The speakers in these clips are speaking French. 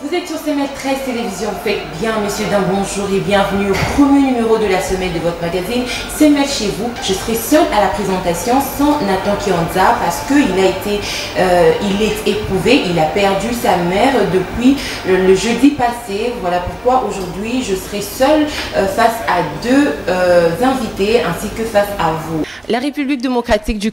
Vous êtes sur CML 13 Télévision, faites bien, messieurs, d'un bonjour et bienvenue au premier numéro de la semaine de votre magazine CML chez vous. Je serai seule à la présentation sans Nathan Kionza parce qu'il a été, euh, il est éprouvé, il a perdu sa mère depuis le, le jeudi passé. Voilà pourquoi aujourd'hui je serai seule euh, face à deux euh, invités ainsi que face à vous. La République démocratique du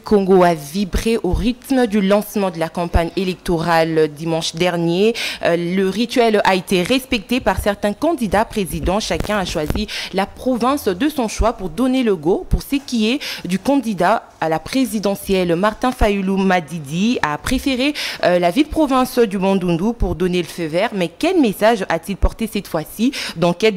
Congo a vibré au rythme du lancement de la campagne électorale dimanche dernier. Euh, le rituel a été respecté par certains candidats présidents. Chacun a choisi la province de son choix pour donner le go. Pour ce qui est du candidat à la présidentielle, Martin Fayoulou Madidi a préféré euh, la ville-province du Bandundu pour donner le feu vert. Mais quel message a-t-il porté cette fois-ci? Dans quel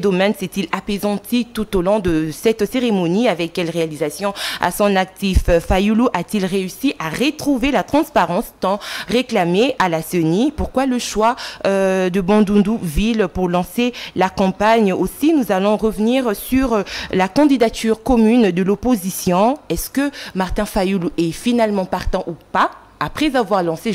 domaine s'est-il apaisanti tout au long de cette cérémonie Avec quelle réalisation? À son actif Fayoulou a-t-il réussi à retrouver la transparence tant réclamée à la CENI? Pourquoi le choix euh, de Bandundu ville pour lancer la campagne? Aussi, nous allons revenir sur euh, la candidature commune de l'opposition. Est-ce que Martin Fayoulou est finalement partant ou pas après avoir lancé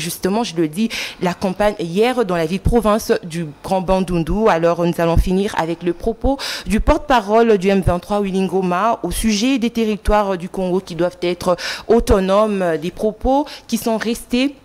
justement, je le dis, la campagne hier dans la ville-province du Grand Bandundu. Alors nous allons finir avec le propos du porte-parole du M23, Willing Goma, au sujet des territoires du Congo qui doivent être autonomes, des propos qui sont restés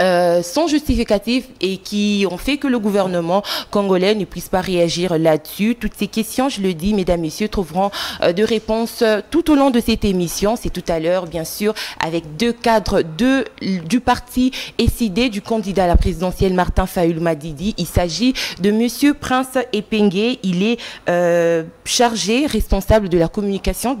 euh, sans justificatif et qui ont fait que le gouvernement congolais ne puisse pas réagir là-dessus. Toutes ces questions, je le dis, mesdames, messieurs, trouveront euh, de réponses tout au long de cette émission. C'est tout à l'heure, bien sûr, avec deux cadres de, du parti SID du candidat à la présidentielle Martin Fayoul Madidi. Il s'agit de monsieur Prince Epengue. Il est euh, chargé, responsable de la communication de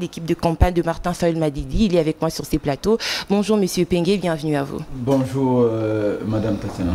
l'équipe de campagne de Martin Fayoul Madidi. Il est avec moi sur ces plateaux. Bonjour, monsieur Epengue, bienvenue à vous. Bonjour. Euh, Madame Tatiana.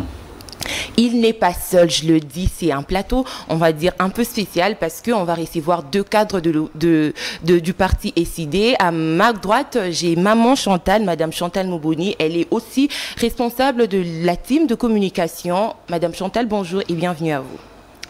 Il n'est pas seul, je le dis, c'est un plateau, on va dire, un peu spécial parce qu'on va recevoir deux cadres de, de, de, du parti SID. À ma droite, j'ai Maman Chantal, Madame Chantal Mouboni. Elle est aussi responsable de la team de communication. Madame Chantal, bonjour et bienvenue à vous.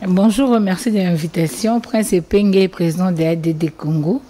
Bonjour, merci de l'invitation. Prince Penge, président de ADD Congo.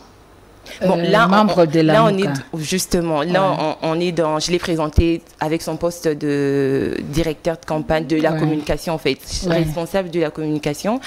Bon, Euh, là, membre on, de la là, on est justement, là, on, on est dans, je l'ai présenté avec son poste de directeur de campagne de la Ouais. communication, en fait, Ouais. responsable de la communication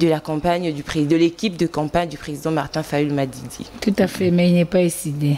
de la campagne du de l'équipe de campagne du président Martin Fayoul Madidi. Tout à fait, mais il n'est pas décidé.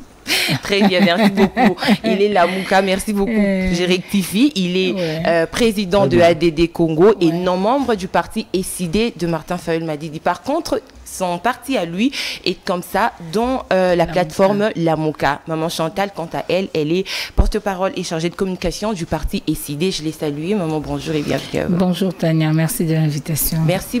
Très bien, merci beaucoup. Il est là, Mouka, merci beaucoup. Euh, Je rectifie. Il est ouais. euh, président de. ADD Congo et non membre du parti SID de Martin Fayoul Madidi. Par contre, son parti à lui est comme ça dans euh, la, La plateforme La Moka. Maman Chantal, quant à elle, elle est porte-parole et chargée de communication du parti SID. Je l'ai saluée. Maman, bonjour et bienvenue à vous. Bonjour Tania, merci de l'invitation. Merci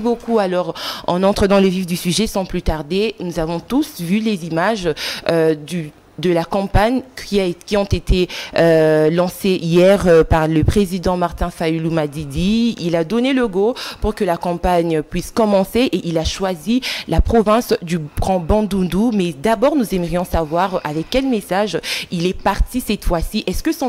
beaucoup. Alors, on entre dans le vif du sujet sans plus tarder. Nous avons tous vu les images euh, du de la campagne qui, a, qui ont été euh, lancées hier euh, par le président Martin Fayoulou Madidi. Il a donné le go pour que la campagne puisse commencer et il a choisi la province du Grand Bandundu. Mais d'abord, nous aimerions savoir avec quel message il est parti cette fois-ci. Est-ce que son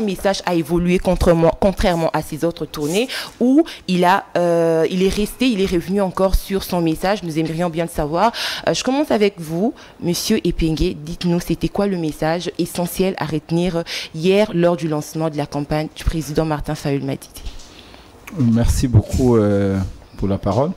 message a évolué contrairement, contrairement à ses autres tournées ou il, a, euh, il est resté, il est revenu encore sur son message? Nous aimerions bien le savoir. Euh, je commence avec vous, monsieur Epengue. Dites-nous, c'était quoi le message? Essentiel à retenir hier lors du lancement de la campagne du président Martin Fayoul Madidi Merci beaucoup euh, pour la parole.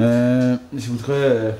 Euh, je voudrais, euh,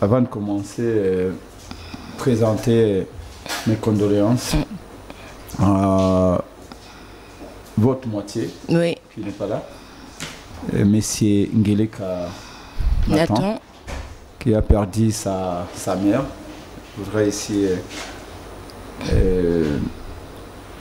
avant de commencer, présenter mes condoléances à votre moitié Oui, qui n'est pas là, Monsieur Ngeleka Nathan, Nathan. Qui a perdu sa, sa mère. Je voudrais ici euh, euh,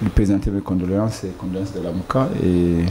lui présenter mes condoléances et condoléances de la MOCA et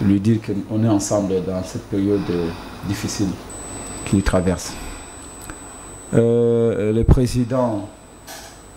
lui dire qu'on est ensemble dans cette période difficile qu'il traverse. Euh, le président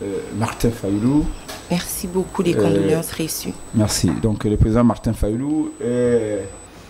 euh, Martin Fayoulou, Merci beaucoup des Euh, condoléances reçues. Merci. Donc le président Martin Fayoulou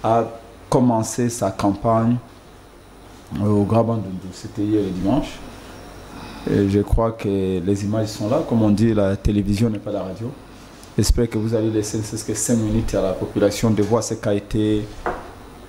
a commencé sa campagne au Grand Bandundu. C'était hier le dimanche. Et je crois que les images sont là. Comme on dit, la télévision n'est pas la radio. J'espère que vous allez laisser que 5 minutes à la population de voir ce qu'a été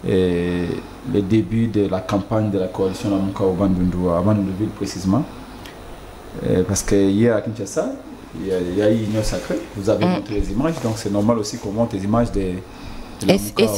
euh, le début de la campagne de la coalition Lamuka au Bandundu, à Bandundu-Ville précisément. Euh, parce que hier à Kinshasa, il y a, il y a eu Union Sacrée. Vous avez Mm. montré les images, donc c'est normal aussi qu'on monte les images des.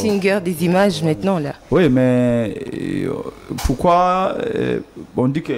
Une guerre des images maintenant là? Oui, mais euh, pourquoi euh, on dit que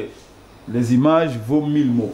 les images vaut mille mots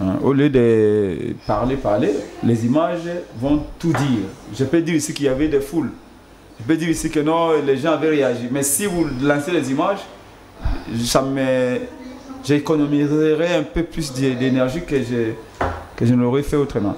Hein, Au lieu de parler, parler, les images vont tout dire. Je peux dire ici qu'il y avait des foules. Je peux dire ici que non, les gens avaient réagi. Mais si vous lancez les images, ça me, j'économiserai un peu plus d'é- d'énergie que je, que je ne l'aurais fait autrement.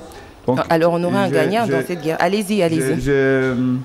Donc, Alors on aura un gagnant je- dans cette guerre. Allez-y, allez-y. je-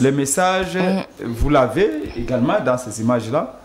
les messages, Mm. vous l'avez également dans ces images-là.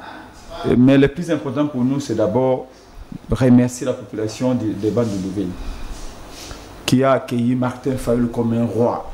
Euh, Mais le plus important pour nous, c'est d'abord remercier la population des, des bandes de nouvelles qui a accueilli Martin Fayulu comme un roi,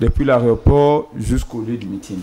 depuis l'aéroport jusqu'au lieu du meeting.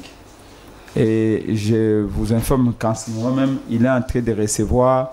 Et je vous informe qu'en ce moment même, il est en train de recevoir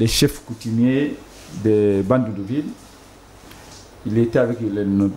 les chefs coutumiers des bandes de ville. Il était avec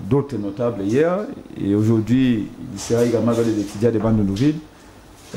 d'autres notables hier et aujourd'hui, il sera également avec les étudiants de Nouville.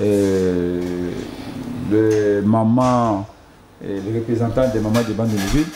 Euh, le maman, les représentants des mamans de Nouville.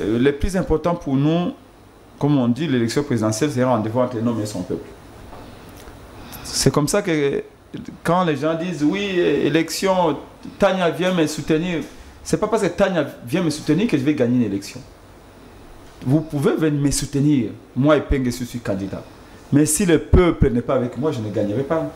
Euh, le plus important pour nous, comme on dit, l'élection présidentielle, c'est un rendez-vous entre l'homme et son peuple. C'est comme ça que quand les gens disent oui, élection, Tania vient me soutenir, c'est pas parce que Tania vient me soutenir que je vais gagner une élection. Vous pouvez venir me soutenir, moi et Penge, je suis candidat. Mais si le peuple n'est pas avec moi, je ne gagnerai pas.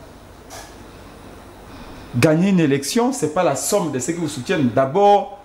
Gagner une élection, ce n'est pas la somme de ceux qui vous soutiennent. D'abord,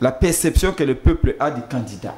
la perception que le peuple a du candidat.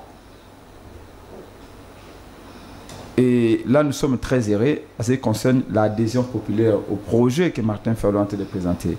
Et là, nous sommes très heureux à ce qui concerne l'adhésion populaire au projet que Martin train de présenter,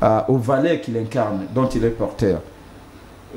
à- aux valeurs qu'il incarne, dont il est porteur.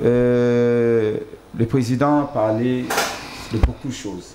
Euh, le président parlait de beaucoup de choses.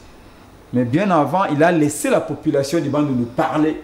Mais bien avant, il a laissé la population du Bandundu nous parler.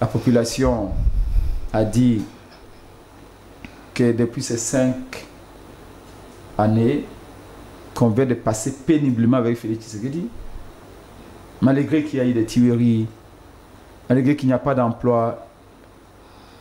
La population a dit que depuis ces cinq années qu'on vient de passer péniblement avec Félix Tshisekedi, malgré qu'il y a eu des tueries, malgré qu'il n'y a pas d'emploi,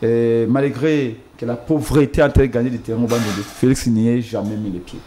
malgré que la pauvreté est en train de gagner du terrain au Bandundu, Félix n'y ait jamais mis les pieds.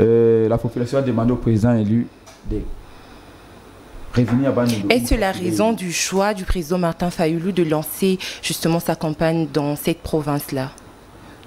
Euh, la population a demandé au président élu de revenir à Bandundu. Est-ce la raison du choix du président Martin Fayoulou de lancer justement sa campagne dans cette province-là?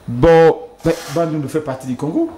Bon, ben, Bandundu fait partie du Congo.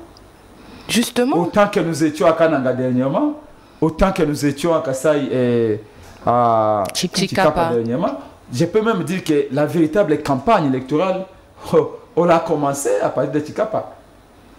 Justement, Autant que nous étions à Kananga dernièrement, autant que nous étions à Kassai et à Chikapa. Chikapa dernièrement, je peux même dire que la véritable campagne électorale, oh, on l'a commencé à partir de Chikapa.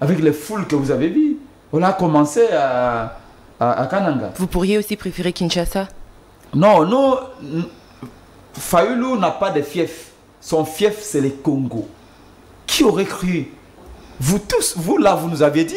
Avec les foules que vous avez vues. On l'a commencé à, à, à Kananga. vous pourriez aussi préférer Kinshasa? Non, non. Fayoulou n'a pas de fief. Son fief, c'est le Congo. Qui aurait cru? Vous tous, vous là, vous nous aviez dit,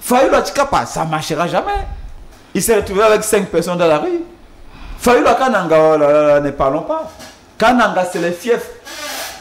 Fayoulou à Chikapa, ça ne marchera jamais. Il s'est retrouvé avec cinq personnes dans la rue. Fayoulou à Kananga, oh là là là, ne parlons pas. Kananga, c'est le fief.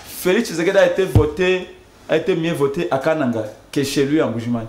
Félix Tshisekedi a été voté, a été mieux voté à Kananga que chez lui en Boujimane.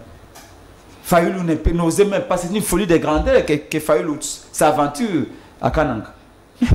Fayoulou n'osait même pas, c'est une folie de grandeur que, que Fayoulou s'aventure à Kananga.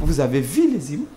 Vous avez vu les images?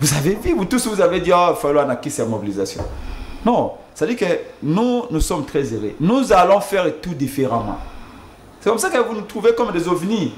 Vous avez vu, vous tous vous avez dit, oh, Fayoulou a acquis sa mobilisation. Non, ça dit que nous, nous sommes très heureux. Nous allons faire tout différemment. C'est comme ça que vous nous trouvez comme des ovnis.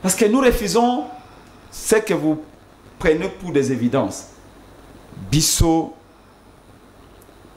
Parce que nous refusons ce que vous prenez pour des évidences. Bisso,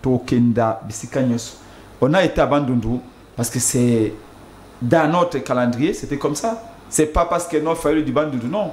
Tokenda, Bisika Nyoso. On a été à Bandundu parce que c'est dans notre calendrier, c'était comme ça. C'est pas parce que non, fallu du Bandundu, non.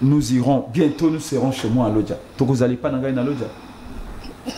Nous irons, bientôt nous serons chez moi à Lodja. Tokozali pas nangai na Lodja.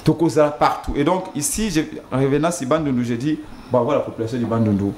Tokozala partout. Et donc ici, en revenant sur Bandundu, j'ai dit, bon voilà la population du Bandundu.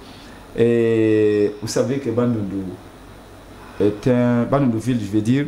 Et vous savez que Bandundu est un. Bandundu ville, je vais dire,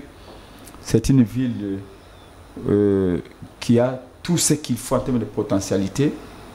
c'est une ville euh, qui a tout ce qu'il faut en termes de potentialité.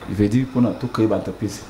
Je vais dire pour tout créer une entreprise.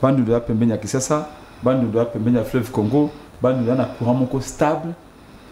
Bandundu a pembeni ya Kisasa, Bandundu a pembeni ya fleuve Congo, Bandundu a un courant stable,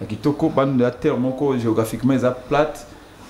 ya kitoko, Bandundu a terre géographiquement eza plate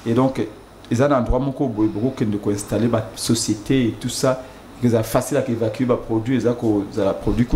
et donc eza na endroit moko boye bokokende koinstalle basociété et tout ça eza facile à évacuer baproduit eza kozala produit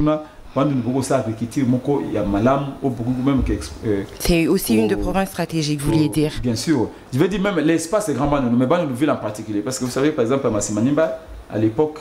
moko ya même euh, C'est aussi une de provinces stratégiques, vous vouliez dire. Bien sûr. Je veux dire même l'espace est grand Bandundu, mais Bandundu ville en particulier. Parce que vous savez, par exemple, à Massimanimba, à l'époque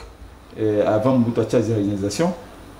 euh, avant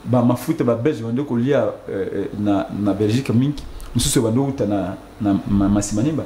bande kolia euh, na, na belgique mingi mosusu ebande outa na, na, na masimanimba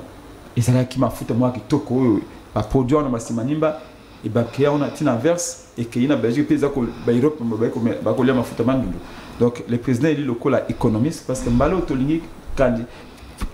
ezalaki mafuta ya kitoko oyo baproduit wana masimanimba ebakea wana ntina verse ekei na belgique mpe eza ko- baeurope baye bakolia mafuta mandundu donc le président eli lokola économiste parce que mbala oyo tolingi kandi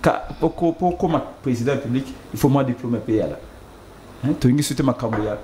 ka- po okoma président ya république il faut mwa diplôme mpe yala Hein, tolingi so te makambo ya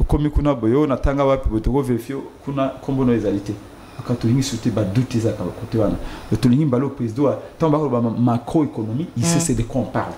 okomi kuna boye oyo natanga wapi boye tokoverifie kuna nkombo no ezali te aka tolingi so te badute ezalaka kote wana. Do tolingi mbala oyo président ntango bakoloba il c'est de quoi on parle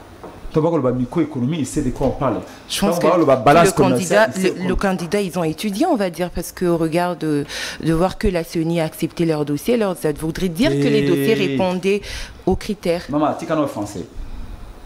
Je pense que le candidat, le, le ils ont étudié, on va dire, parce qu'au regard de, de voir que la CENI a accepté leur dossier, alors ça voudrait dire que les dossiers répondaient aux critères. Maman, tika no français.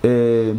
Euh,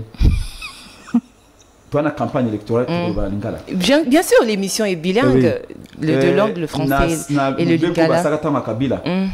toi, la campagne électorale, tu Mm. Bien, bien sûr, l'émission est bilingue, le, de Euh, langue, le français et le lingala. kabila. Mm.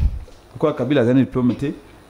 Pourquoi kabila azali diplôme te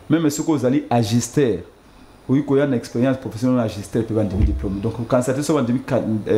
même ceux qui zali agister oyi koya na expérience professionnelle na agister mpe bandimi diplôme donc okansate so bandimi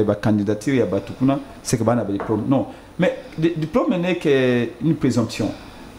bacandidature ya bato kuna que bana ba diplôme. Non. Mais di- diplôme n'est que une présomption.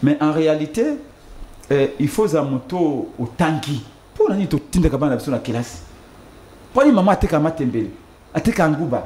Mais en réalité eh, il faut za moto otangi mpo nani totindaka bana na biso na kelasi mponi mama ateka matembele ateka nguba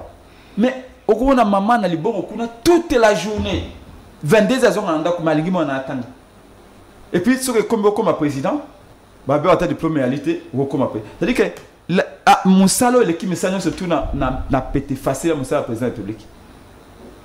mais okomona mama na libongo kuna toute la journée. 22 azonga na ndako me alingi mwana atanga et puis soki ekomi okoma président babe ata diplôme ya lite okokoma pe. C'est-à-dire que la- ah, mosala oyo eleki misala nyonso tu na, pete facile ya mosala ya président ya république.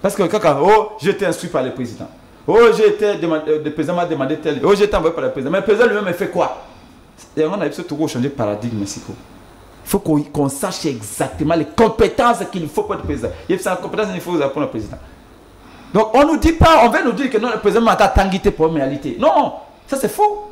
Parce que kaka oh j'ai été instruit par le président. Oh j'ai été euh, le président m'a demandé tel oh j'ai envoyé par le président. Mais le président lui-même fait quoi? Yango na biso toko changer paradigme il faut qu'on sache exactement les compétences qu'il faut pour être président. Il y a compétences il faut pour le président. Donc on nous dit pas, on veut nous dire que non, le président m'a tangité pour réalité. Non, ça c'est faux.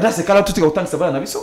Dans ce cas-là, tout est autant que ça va dans biso.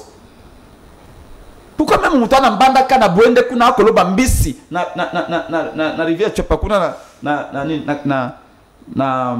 Pourquoi même mutana mbandaka na bwende kuna akoloba mbisi na na na na na na, na rivière chopa kuna na na na na na na,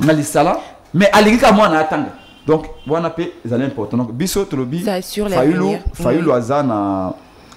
na lisala mais alingika mwana atanga. Donc wana pe ezali important. Donc biso tolobi Fayulu. Fayulu aza na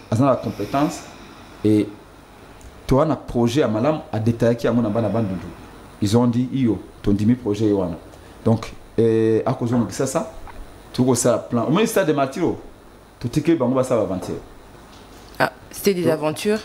aza na compétence et toa na projet ya malamu adétaillaki yango na bana bandundu ils ont dit iyo tondimi projet ye wana donc eh, akozongisa sa tokosala plan omoni stade de bango basala baventure Ah, c'était des aventures.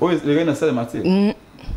oyo eleki na stade de martire Mm.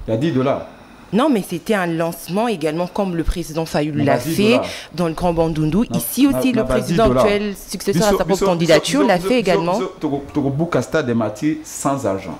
ya 10 dollars Non, mais c'était un lancement également, comme le président Fayoul l'a dit fait dans le Grand Bandundu. Ici aussi, le na- président 10 actuel, successeur à sa propre candidature, l'a fait également. tokobuka stade de martire sans argent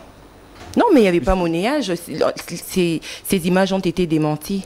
Non, mais il n'y avait pas monnayage. Ces, ces images ont été démenties.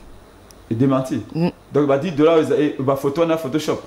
et démenti. Mm. Donc, bah, 10 dollars, bah, photo, on a Photoshop.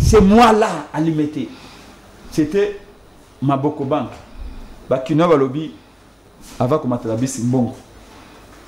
C'est moi là à limiter. C'était Maboko Bank. Kino Balobi, avant qu'on mette la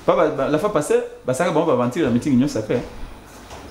bah, la fois passée, ça bon, mentir, la meeting, union, ça fait.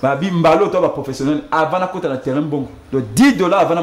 Bah, bi mbalo, toi, professionnel, avant la côte, la terrain mbongo. Donc, 10 dollars avant la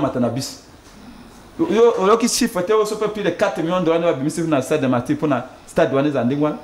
chiffre, tu as plus de 4 millions de bimisi, na stade de Marty, pour na stade douane, zandingwan.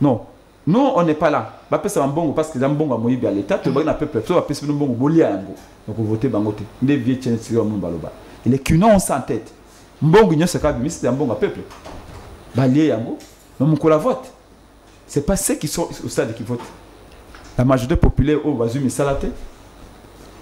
Non. Nous, on n'est pas là. Parce que dans mbongo à na peuple, mbongo bolia yango. Donc vous votez bangote. Ndé vieux tien sur mon baloba. Il est qu'une on en tête. Mbongo nyo saka bimi c'est mbongo à peuple. Lié yango. Non mon la vote. C'est pas ceux qui sont au stade qui votent. La majorité populaire au bazu misalate,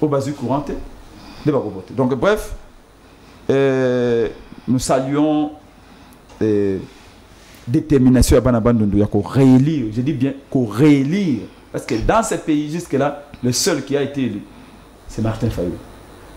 au bazu couranté, ne va pas voter. Donc bref, euh, nous saluons euh, détermination ya bana bandundu ya ko réélire je dis bien ko réélire parce que dans ce pays jusque là le seul qui a été élu c'est Martin Fayulu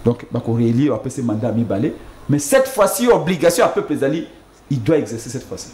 donc ba ko réélire après ce mandat mibale mais cette fois-ci obligation à peuple ezali il doit exercer cette fois-ci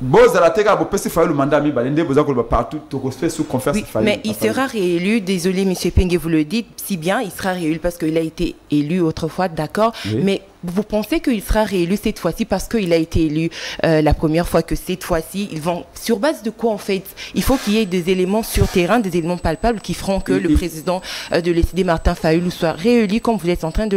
bozala te kaka bopesi Fayulu mandat mibale nde boza koloba partout tokospe sous confiance Oui, mais il à sera réélu. Désolé, Monsieur Pengue, vous le dites si bien, il sera réélu parce qu'il a été élu autrefois, d'accord. Oui. Mais vous pensez qu'il sera réélu cette fois-ci parce qu'il a été élu euh, la première fois que cette fois-ci, ils vont sur base de quoi en fait? Il faut qu'il y ait des éléments sur terrain, des éléments palpables qui feront que le président euh, de l'ECD, Martin Fayoulou, soit réélu comme vous êtes en train de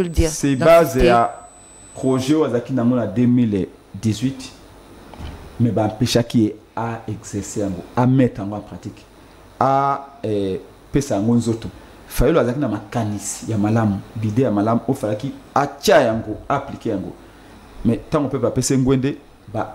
le dire. c'est base ya projet oyo azalaki nango na 2018 mais bampeshaki ye aexerce yango amettre yango en pratique apesa yango nzoto. Fayelo azalaki na makanisi ya malamu bide ya malamu oyo falaki atya yango aplike yango mais ntango mpe bapesi ngwende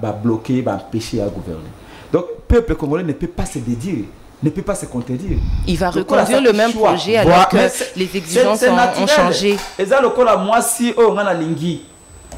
babloke ye bampeshe ye agouverner donc peuple congolais ne peut pas se dédier ne peut pas se contredire. Il va reconduire ça le même choix. projet alors que les exigences ont, ont changé. Eza lokola mwasi oyo nga nalingi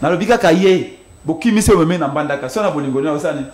nalobi kaka ye bokimisi oyo meme na mbandaka. So na bolingo nini osani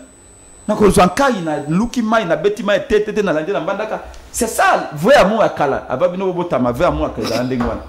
nakozwa nkai naluki mai nabeti mai tetete nalandi na mbandaka. C'est ça vrai amour ya kala. Ava bino bobotama vrai amour ya kala ezala ndenge wana.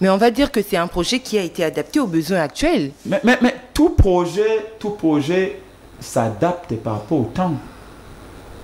Mais on va dire que c'est un projet qui a été adapté aux besoins actuels. Mais, mais, mais tout projet tout projet s'adapte par rapport au temps.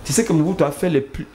Tu sais que Mobutu a fait plus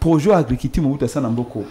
projet agriculture Mobutu asala na mboko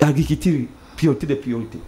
agriculture priorité de priorité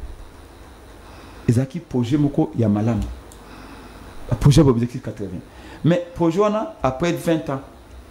ezalaki projet moko ya malamu projet objectif 80 mais projet wana après 20 ans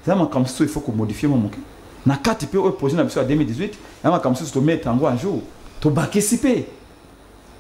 eza makambo mosusu il faut komodifie mo moke na kati mpe oyo projet na biso ya 2018 eza makambo mosusu tomettre yango un jour tobakisi mpe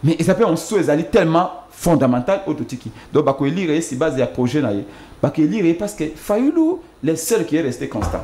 mais eza mpe mosusu ezali tellement fondamental oyo totiki donc bakoelire ye si base ya projet na ye bakoelire ye parce que fayulu le seul qui est resté constant.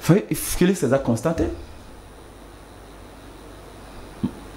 Félix eza constant te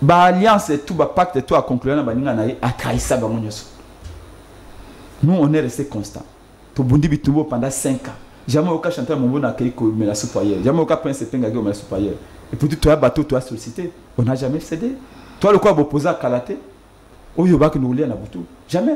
baalliance etu bapacte etu aconclure na baninga na ye atrahisa bango nyonso nous on est resté constant tobundi bitumbu pendant 5 ans. Jamais oka chanteur mombo akei komela soupe ailleurs jamais oka prince epenga akei komela soupe ailleurs et puis toya bato toya sollicité. On n'a jamais cédé. Bopoza akala te oyo bakende kolia na butu jamais.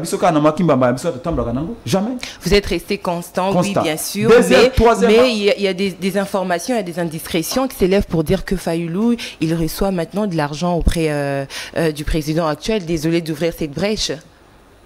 Biso kaka na makimbamba ya biso totambolaka nango. Jamais. Vous êtes resté constant, Constant. oui, bien sûr. Deuxième, mais troisième- mais il y a, il y a des, des informations, il y a des indiscrétions qui s'élèvent pour dire que Fayoulou, il reçoit maintenant de l'argent auprès euh, euh, du président actuel. Désolé d'ouvrir cette brèche.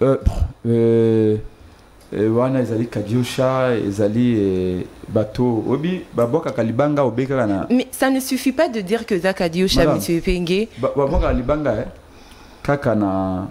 Euh, euh, euh, wana ezali kadiosha ezali eh, bato obi babwakaka libanga obekaka na Mais ça ne suffit pas de dire que Zach a dit au chat, Madame. M. Pengue. ba- babwakaka libanga eh, kaka na,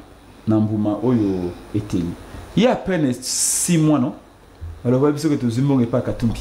na mbuma oyo eteli ye apene 6 mois non? Baloba biso ke tozwi mbongo epai ya katumbi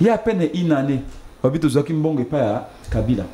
ye apene une année babi tozwaki mbongo epai ya kabila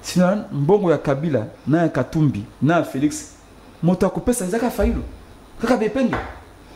sina mbongo ya kabila na ya katumbi na ya félix moto akopesa ezaka fayilo kaka bepenge.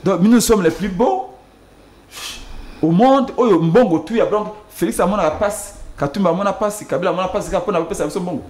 Donc nous sommes les plus beaux. Au monde oyo mbongo tu ya donc félix amonaka pasi katumbi amona pasi kabila amona pasi kaka mpona bapesa biso mbongo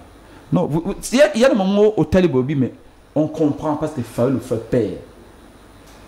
non il y a- il y a des moments au tali bobi mais on comprend parce que fayulu fait père.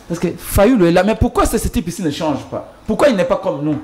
Parce que fayulu est là mais pourquoi ce, type ici ne change pas? Pourquoi il n'est pas comme nous?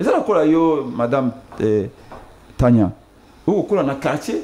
Eza lokola yo madame eh, tanya okokola na quartier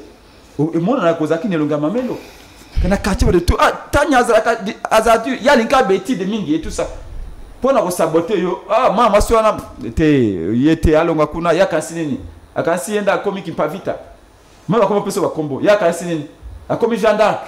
emonana kozalaki na elongo ya mamelo? Ke na quartier bato tu ah, tanya azalaka di- azalaki ya linka betide mingi et tout ça. Mpo na kosabote yo. Ah, mwana mwasi wana te ye te alonga kuna yakansi nini? Akansi ye nde akomi kimpavita me bakoma mpeso bakombo yakansi nini? Akomi jean d'arc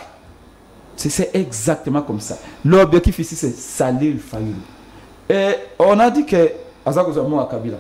c'est exactement comme ça. L'objectif ici c'est salir fayulu et on a dit que aza kozwa mbongo ya kabila.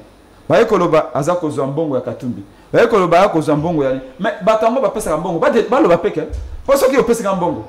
Baye koloba aza kozwa mbongo ya katumbi. Baye koloba aya kozwa mbongo ya mais bato yango bapesaka mbongo. Baloba peke mpo soki opesaka mbongo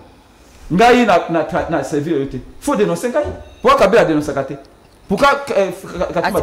ngai na, servir yo te faut dénoncer ngai pourquoi kabila dénoncaka te pourquoi euh,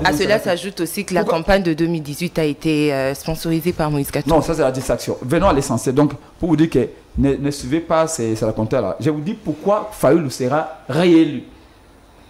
À, cela te? s'ajoute aussi que la Pourquoi- campagne de 2018 a été euh, sponsorisée par Moïse Katumbi. Non, ça c'est la distraction. Venons à l'essentiel. Donc, pour vous dire que ne, ne suivez pas ces, ces raconteurs-là. Je vous dis pourquoi Fayoulou sera réélu.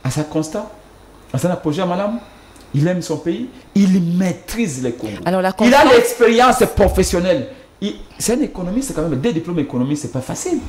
À sa constat, à son projet à Madame, il aime son pays, il maîtrise les Congo. Alors la Il a l'expérience professionnelle. Il- C'est un économiste, quand même. Des diplômes économiques, c'est pas facile.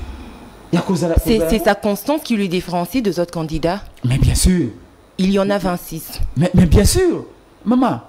Il y a à la- C'est à la- sa constance qui lui différencie des autres candidats. Mais bien sûr. Il y en a 26. Mais, mais bien sûr, maman,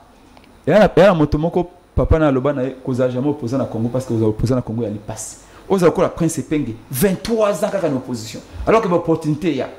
il y a la moto moko papa na loba na ye kozala jamais opposé na Congo parce que vous avez opposé na Congo ya lipasi. Oza ko la prince Penge 23 ans kaka na opposition. Alors que l'opportunité ya.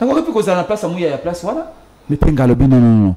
Na ko pe kozala na place amu ya place wana. Mais Penge alobi non non non.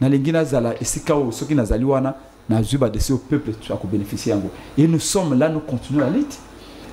Na lingi na zala esika o soki na zali wana na zuba de ce peuple tu as bénéficier yango. Et nous sommes là nous continuons la lutte.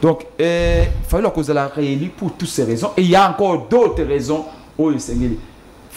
Donc, euh, il fallait que la réélu pour toutes ces raisons. Et il y a encore d'autres raisons. Oh, il s'est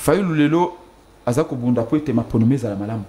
fayulu lelo aza kobunda po ete maponome ezala malamu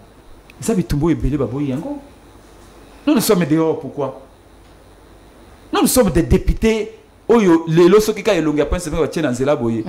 eza bitumbu oyo ebele baboyi yango nous nous sommes dehors pourquoi? Nous nous sommes des députés oyo lelo soki kaka elongi ya prince batie na nzela boye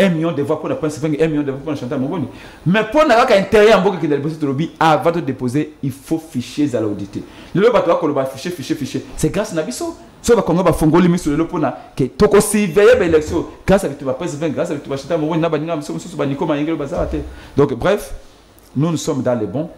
un million de voix mpona prince venge un million de voix mpona chantal moboni mais mpona kaka intérêt ya mboka ekenda liboso tolobi avant de déposer il faut fichier ezala audité lelo bato bakoloba fichier fichier fichier c'est grâce lelo mpona ke tokosurveille baélection grâce à à te donc bref nous sommes dans les bons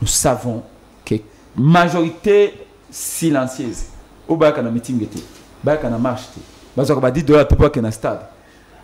nous savons que majorité silencieuse oyo bayaka na meeting na marche te bazwaka ba 10 dollar te po bakende na stade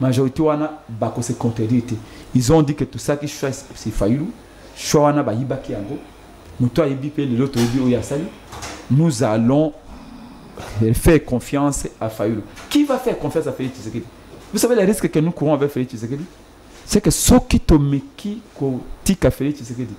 majorité wana bakose contredire te ils ont dit que tosaki choix c'est fayulu choix wana bayibaki yango moto ayebi mpe lelo toyebi oyo asali nous allons faire confiance à Fayulu. Qui va faire confiance à Félix Tshisekedi? Vous savez les risques que nous courons avec Félix Tshisekedi? C'est que ceux qui tomeki ko tika Félix Tshisekedi.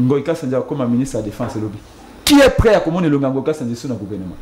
Ngoïka Sanja comme ministre de la Défense lobby. Qui est prêt à commander le Ngoïka Sanja sur le gouvernement?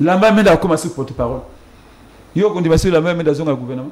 La même a comme sur porte-parole. Yo qu'on dit la même gouvernement.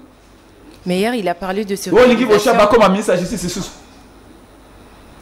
Mais hier il a parlé de ce. Ligi Bochaba comme ministre de la Justice sous.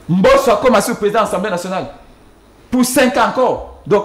Mbosso comme sur président de l'Assemblée nationale. Pour 5 ans encore. Donc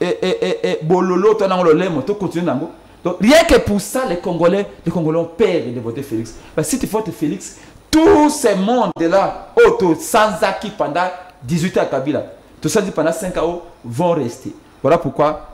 et, et, et, bololo, to continue nango. Donc rien que pour ça, les Congolais, les Congolais ont peur de voter Félix. Parce que si tu votes Félix, tous ces mondes-là, auto sans acquis pendant 18 ans à Kabila, tout ça dit pendant 5 ans, vont rester. Voilà pourquoi.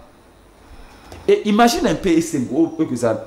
Et imagine un que ça,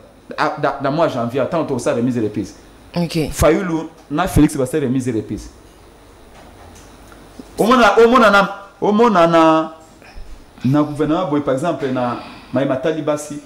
dans mois janvier, attends, on ça remise de reprises. Ok. Fayoulou, na Félix va faire remise de reprises. Au moins, au moins, au moins, na gouvernement boye par exemple na maïma talibasi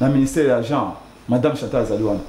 na ministère ya genre madame chantal azali wana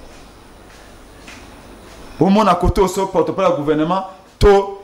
omona kote oso porte-parole ya gouvernement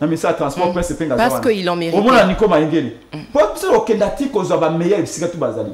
na ministère ya transport prince parce que il en mérite omona niko mayengeli po biso okenda ti kozwa bameilleur bisika tu bazali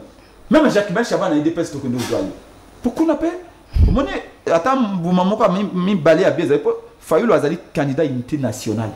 même jacques ben chaban na idps tokende ozwa ye pokuna mpe omoni ata mbuma moko mibale ya bi ezali po fayulu azali candidat unité nationale.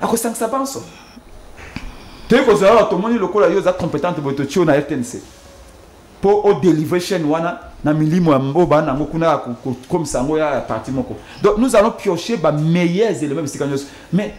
Akosangisa banso. Toyei kozala awa tomoni lokola yo oza compétente boye totie na rtnc mpo odélivre chaîne wana na milimo oyo baa nango kuna kokomisa yango ya parti moko. Donc nous allons piocher bameilleurs éléments bisika nyonso mais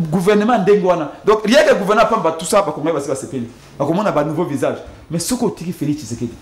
gouvernement ndenge wana. Donc rien que gouvernement pamba tout ça basi basepeli. Bakomona banouveau visage. Mais soki otiki félix tshisekedi.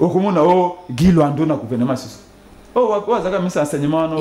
Okomona o guy lwando na gouvernement susu. Oyo azalaka ministre ya enseignement wana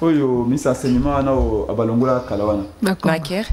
oyo ministre ya enseignement wana abalongola kala wana. Maker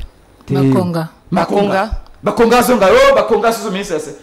bakonga azonga o bakonga soso ministre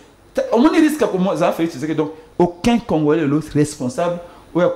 omoni risque kozala félix tshisekedi. Donc aucun congolais lelo responsable.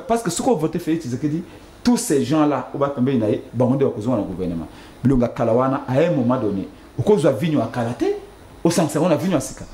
Parce que soki ovote félix tshisekedi tous ces gens là oyo bapembeni na ye bango nde bakozonga na gouvernement. Bilongo ya kala wana à un moment donné okozwa vigno ya kala te osangisa yango na vigno ya sika.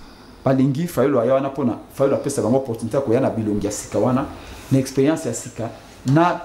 Balingi fayelo aya wana mpona fayelo apesa bango opportunité ya koya na bilongi ya sika wana na expérience ya sika na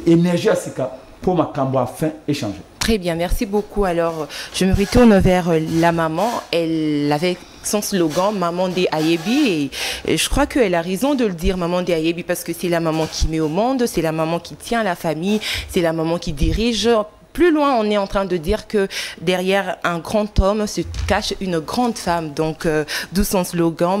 énergie ya sika mpo makambo ya fin échanger Très bien, merci beaucoup. Alors, je me retourne vers la maman. Elle avait son slogan Maman des Ayebi et, je crois qu'elle a raison de le dire Maman des Ayebi parce que c'est la maman qui met au monde, c'est la maman qui tient la famille, c'est la maman qui dirige plus loin, on est en train de dire que derrière un grand homme se cache une grande femme. Donc, euh, d'où son slogan,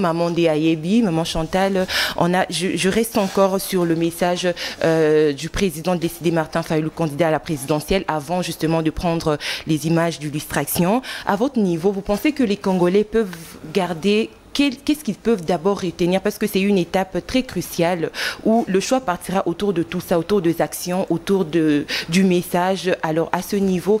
Maman de Ayebi, Maman Chantal. A, je, reste encore sur le message euh, du président décidé Martin Fayou, candidat à la présidentielle, avant justement de prendre les images d'illustration. À votre niveau, vous pensez que les Congolais peuvent garder qu'est-ce qu'ils peuvent d'abord retenir? Parce que c'est une étape très cruciale où le choix partira autour de tout ça, autour des actions, autour de, du message. Alors à ce niveau,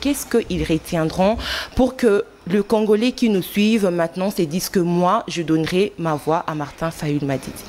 qu'est-ce qu'ils retiendront pour que le Congolais qui nous suivent maintenant se dise que moi, je donnerai ma voix à Martin Fayoul Madidi?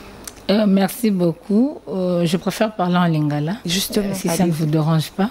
Euh, merci beaucoup. Euh, je préfère parler en lingala. Justement. Euh, si ça ne vous dérange pas.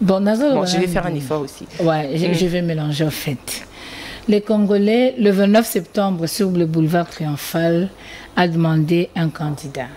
Bon, bon je vais faire un effort aussi. Ouais, je, mm. je vais mélanger en fait. Les Congolais, le 29 septembre, sur le boulevard Triomphal, a demandé un candidat.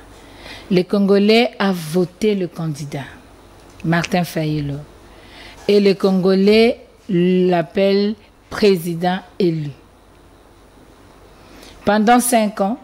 Les Congolais a voté le candidat, Martin Fayelo. Et les Congolais l'appellent président élu. Pendant cinq ans,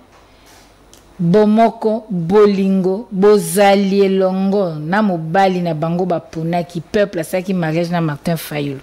bomoko bolingo bozali elongo na mobali na bango baponaki peuple asalaki mariage na martin fayulu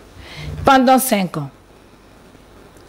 pendant cinq ans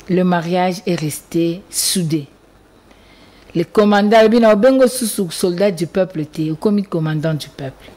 le mariage est resté soudé. Le commandant, soldat du peuple, comme commandant du peuple.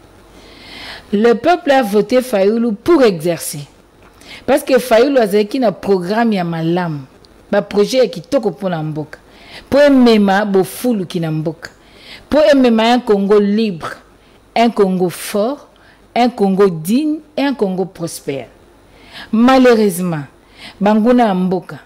Le peuple a voté Fayoulou pour exercer. Parce que Fayoulou a un programme ya malam, un projet qui toko pour mboka. Pour mema bo fulu ki mboka. Pour mema un Congo libre, un Congo fort, un Congo digne et un Congo prospère. Malheureusement, banguna mboka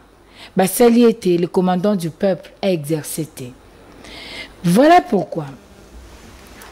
basali ete le commandant du peuple a exercé voilà pourquoi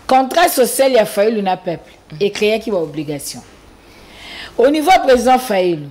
contrat social ya fayulu na peuple ekreaki baobligation au niveau président fayulu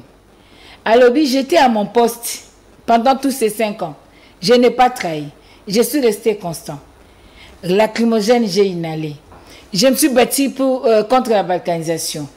alobi j'étais à mon poste pendant tous ces cinq ans je n'ai pas trahi je suis resté constant lacrymogène, j'ai inhalé. Je me suis battu pour, euh, contre la balkanisation.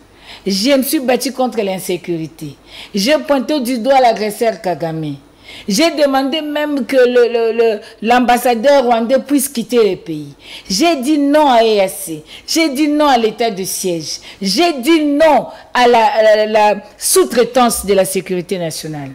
Je me suis battu contre l'insécurité. J'ai pointé du doigt l'agresseur Kagame. J'ai demandé même que l'ambassadeur rwandais puisse quitter le pays. J'ai dit non à EAC. J'ai dit non à l'état de siège. J'ai dit non à la, sous-traitance de la sécurité nationale.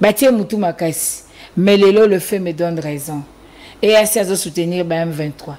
Batia Moutou Makassi. Mais le fait me donne raison. EAC a soutenir M23.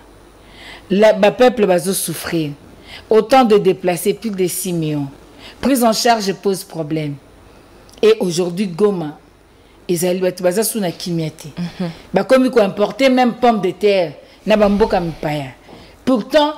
Le peuple va souffrir. Autant de déplacés, plus de 6 millions. Prise en charge pose problème. Et aujourd'hui, Goma, ezali bato baza su na kimia te. Bakomi koimporte même pomme de terre na bamboka pourtant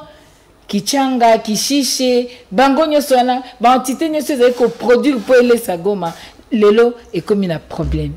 kichanga kishishe bango nyonso wana baentité nyonso ezali koproduire mpo elesa goma. Lelo ekomi na problème.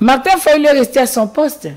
Martin est resté à son poste.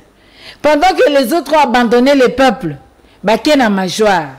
Pendant que les autres ont abandonné le peuple bake na majoire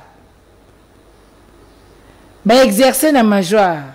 baexerce na majoire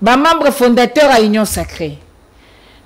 membre fondateur à Union Sacrée.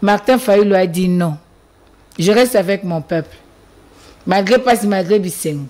Martin Fayoulou a dit non. Je reste avec mon peuple. Malgré pas malgré Bissengo.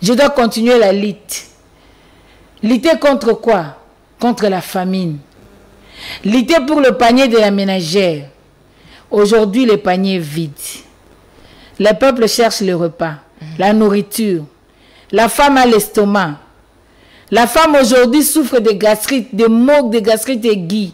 Je dois continuer la lutte. Lutter contre quoi? Contre la famine. Lutter pour le panier de la ménagère. Aujourd'hui, le panier est vide. Le peuple cherche le repas, la nourriture. La femme a l'estomac. La femme aujourd'hui souffre de gastrite, de maux de gastrite aiguë.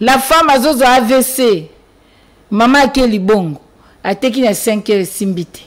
La femme a zozo AVC. Maman akeli bongo. Ateki na 5 heures simbi te.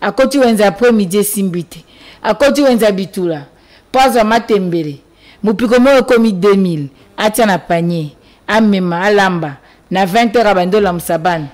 Akoti wenza après-midi esimbi te. Akoti wenza bitula. Po azwa matembele. Mopiko moko ekomi 2000. Atia na panier. Amema alamba. Na 20 heures abandi olamusa bana.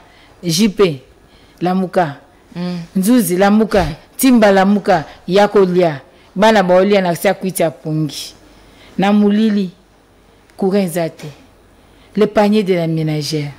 JP. Lamuka. Mm. Nzuzi lamuka. Timba lamuka. Ya kolia. Bana baolia na kisi akwiti ya pungi na molili courant eza te le panier de la ménagère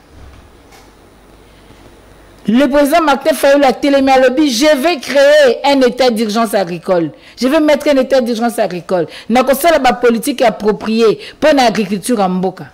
le président Martin Fayoul a télémé à lobby, je vais créer un état d'urgence agricole. Je vais mettre un état d'urgence agricole. Na kosala ba politique appropriée pour l'agriculture en mboka.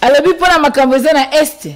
À lobby pour la makambo na est.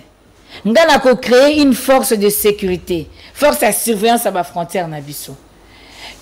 Nga na ko créer une force de sécurité, force à surveillance à ba frontière na biso.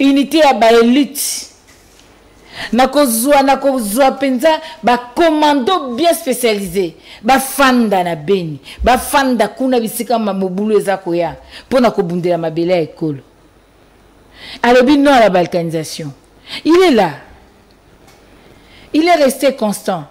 Unité ya baélite nakozwa nakozwa mpenza bakomando bien spécialisé. Bafanda na beni. Bafanda kuna bisika mobulu eza koya mpo na kobundela mabele ya ekolo. Non à la balkanisation. Il est là. Il est resté constant.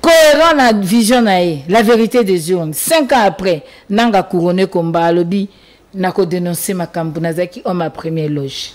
Cohérent na vision na la vérité des urnes. Cinq ans après nanga couronné komba alobi nakodénoncer makambo nazalaki homme à première loge.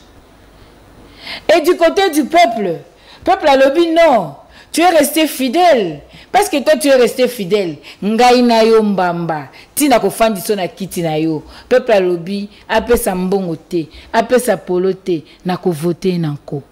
Et du côté du peuple peuple alobi non tu es resté fidèle. Parce que toi tu es resté fidèle. Ngai na yo mbamba. Ntina kofandisa na kiti na yo. Peuple alobi apesa mbongo te apesa polo te nakovote na nko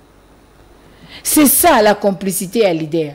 c'est ça la complicité à leader.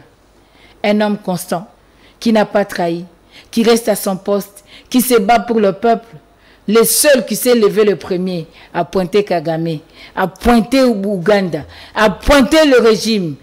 Un homme constant qui n'a pas trahi qui reste à son poste qui se bat pour le peuple le seul qui s'est levé le premier à pointer Kagame, à pointer Ouganda, à pointer le régime.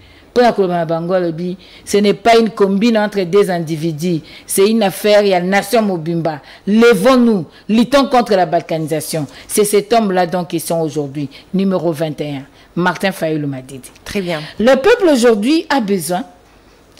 Ce n'est pas une combine entre deux individus, c'est une affaire, il y a la nation Mobimba. Levons-nous, luttons contre la balkanisation. C'est cet homme-là dont ils sont aujourd'hui, numéro 21. Martin Fayoulou m'a dit. Très bien. Le peuple aujourd'hui a besoin,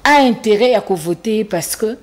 a intérêt à voter parce que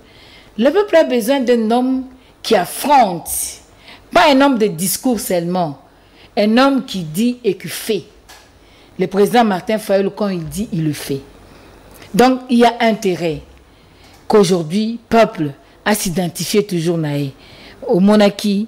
le peuple a besoin d'un homme qui affronte pas un homme de discours seulement, un homme qui dit et qui fait. Le président Martin Fayoul, quand il dit, il le fait. Donc, il y a intérêt qu'aujourd'hui, peuple a s'identifié toujours naé. Au Monaki,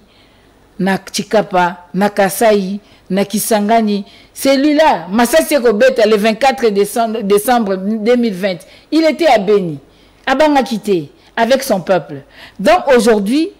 na Chikapa, na Kasai, na Kisangani. Celui-là, Massassi Robeta, le 24 décembre, décembre 2020, il était à Beni, à Bangakité, avec son peuple. Donc aujourd'hui,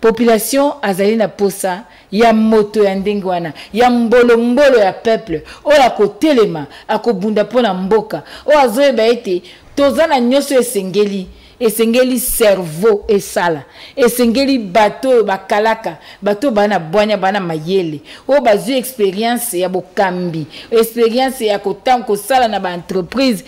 population azali na posa ya moto ya ndenge wana ya mbolombolo ya peuple oyo akotelema akobunda mpo na mboka oyo azoyeba ete toza na nyonso esengeli esengeli cerveau esala esengeli bato oyo bakalaka bato oyo baa na bwanya baa na mayele oyo bazwi expérience ya bokambi expérience ya kosala na baentreprise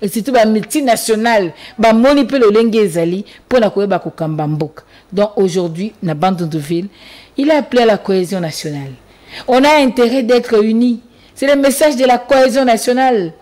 surtout bamultinationale bamoni mpe lolenge ezali mpo na koyeba kokamba mboka Donc aujourd'hui, na bande de ville, il a appelé à la cohésion nationale. On a intérêt d'être unis. C'est le message de la cohésion nationale.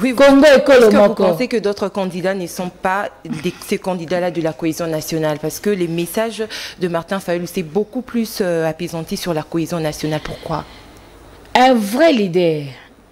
Oui, Congo Est-ce que vous pensez que d'autres candidats ne sont pas des- ces candidats-là de la cohésion nationale? Parce que les messages de Martin Fayulu, c'est beaucoup plus euh, apaisanti sur la cohésion nationale. Pourquoi? Un vrai leader,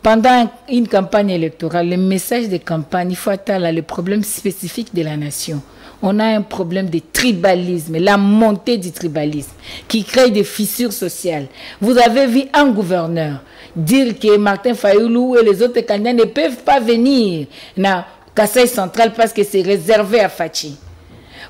pendant une campagne électorale, le message de campagne, il faut atteindre le problème spécifique de la nation. On a un problème de tribalisme, la montée du tribalisme, qui crée des fissures sociales. Vous avez vu un gouverneur dire que Martin Fayoulou et les autres candidats ne peuvent pas venir dans Kassai central parce que c'est réservé à Fachi.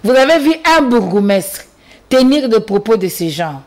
Vous avez vu un bourgmestre tenir des propos de ce genre.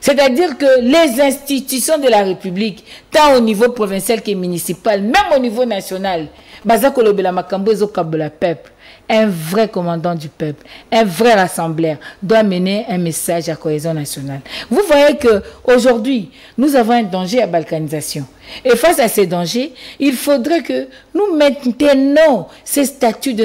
C'est-à-dire que les institutions de la République, tant au niveau provincial que municipal, même au niveau national, baza kolobela makambo ezokabola peuple, un vrai commandant du peuple, un vrai rassembleur doit mener un message à cohésion nationale. Vous voyez que aujourd'hui, nous avons un danger à balkanisation. Et face à ces dangers, il faudrait que nous maintenons ces statuts de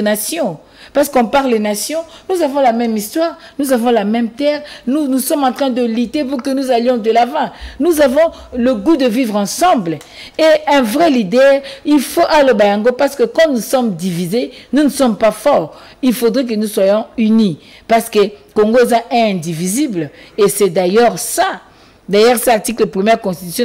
nation. Parce qu'on parle des nations, nous avons la même histoire, nous avons la même terre, nous, nous sommes en train de lutter pour que nous allions de l'avant. Nous avons le goût de vivre ensemble. Et un vrai leader, il faut aller au Bayango parce que quand nous sommes divisés, nous ne sommes pas forts. Il faudrait que nous soyons unis. Parce que Congo est indivisible. Et c'est d'ailleurs ça D'ailleurs, c'est l'article première constitution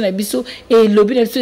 d'Abisso et lobby d'Abisso,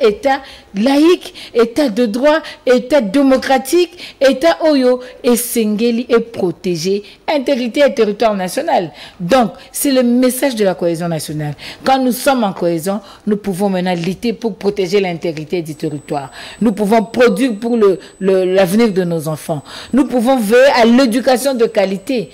État laïque, État de droit, État démocratique, État Oyo et Sengeli est protégé, intégrité et territoire national. Donc, c'est le message de la cohésion nationale. Quand nous sommes en cohésion, nous pouvons maintenant lutter pour protéger l'intégrité du territoire. Nous pouvons produire pour le- le- l'avenir de nos enfants. Nous pouvons veiller à l'éducation de qualité.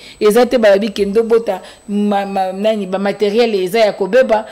Kobeba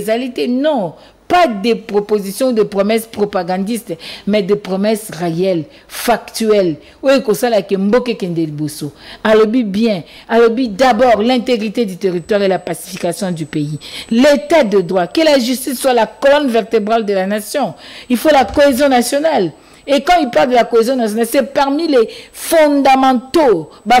non pas des propositions de promesses propagandistes mais des promesses réelles factuelles oyo ekosalaka mboka ekende liboso. Alobi bien alobi d'abord l'intégrité du territoire et la pacification du pays. L'état de droit que la justice soit la colonne vertébrale de la nation. Il faut la cohésion nationale et quand il parle de la cohésion nationale, c'est parmi les fondamentaux, bah,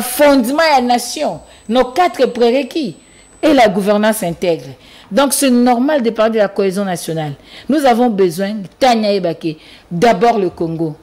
fondements à la nation, nos quatre prérequis et la gouvernance intègre. Donc c'est normal de parler de la cohésion nationale. Nous avons besoin, Tanya Ebake, d'abord le Congo,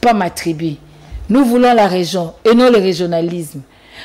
pas ma tribu. Nous voulons la région et non le régionalisme.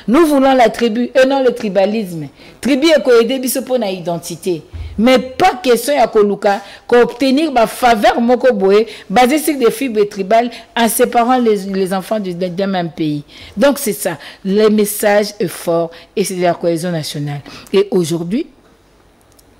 Nous voulons la tribu et non le tribalisme. Tribu est cohédé pour identité. Mais pas question ya koluka obtenir ma faveur moko boye basée sur des fibres tribales en séparant les, les enfants du- d'un même pays. Donc c'est ça. Le message est fort et c'est de la cohésion nationale. Et aujourd'hui,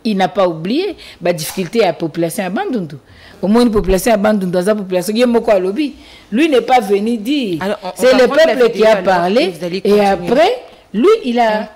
il n'a pas oublié la difficulté à la population à Bandundu. Au moins, une population à Bandundu, dans la population, il y a à lobby. Lui n'est pas venu dire. C'est le peuple qui a parlé. et après, lui, il a.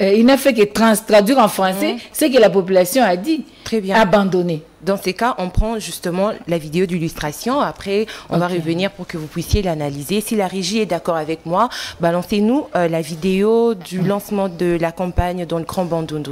euh, il n'a fait que trans- traduire en français ce que la population a dit. Très bien. Abandonné. Dans ces cas, on prend justement la vidéo d'illustration. Après, on va revenir pour que vous puissiez l'analyser. Si la régie est d'accord avec moi, balancez-nous euh, la vidéo du lancement de la campagne dans le Grand Bandundu.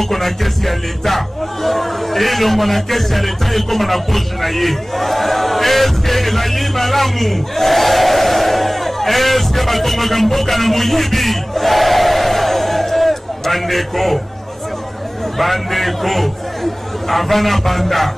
Atia loboko na kesi ya leta. Elongo na kesi ya leta ekóma na poshe na ye. Eske ezali malamu? Eske batongaka mboka na moyibi? Bandeko bandeko ava na banda.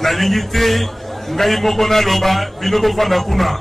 Nalingi te ngai moko naloba bino bofanda kuna.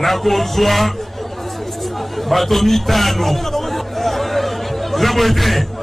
Nakozwa bato mitano. Eza boye te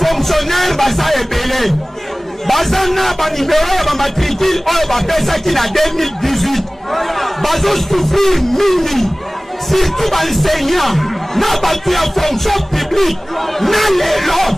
bafonctionnaire baza ebele. Eza na banimero ya bamatricule oyo bapesaki na 2018 bazosouffrir mingi. Surtout baenseignant na bato ya fonction publique. Na lelo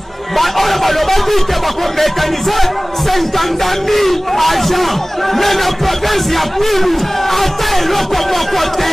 oyo balobaki ke bakomékanise 50 000 agent me na province ya kwilu ata eloko moko te.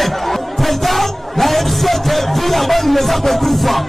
Président nayebi so te vila boni eza kokufa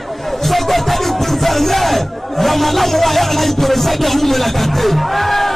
soki otali guverner ya malamu oyo ayaka na interesaki alumelaka te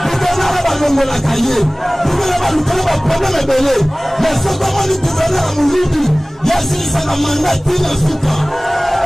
guverner balongolaka ye guverner balukala baproblème ebele mais soki omoni guverner ya moludi yasilisaka manda tina suka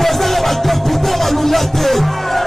kozala badepute balunga te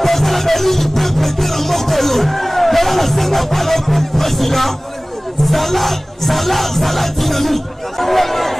kozala peple te na moko oyo wana nasenga pana président zala zala zala dynamique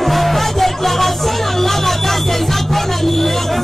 papa déclaration na nga makasi eza mpona numéro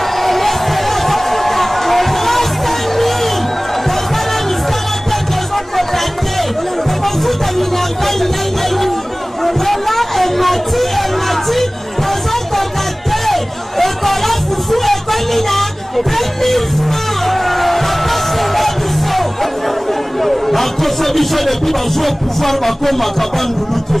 bakose biso depuis bazwa pouvoir bakomaka bandulu te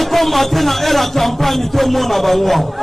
ekoma te na ere ya campagne tomona bango.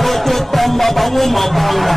Po topamba bango mabanga.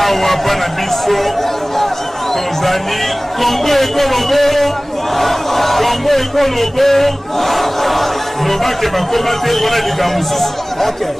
Awa bana biso tozali kongo ekolobo kongo ekolobo lobake bakoma te wana likambo mosusu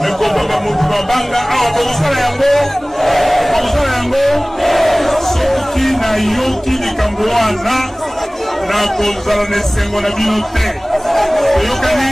ekobamba motu babanga awa bakosala yango. Bakosala yango. Soki nayoki likambo wana nakozala na esengo na bino te. Oyokani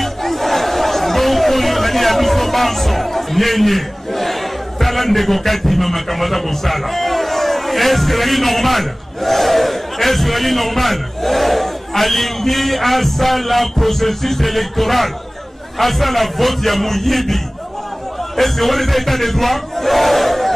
ndoko oyo ezali ya biso banso nyenye. Tala ndeko katima makambo aza kosala eske ezali normal? Eske ezali normal? Alingi asala processus électoral. Asala vote ya moyibi eske wana eza état de droit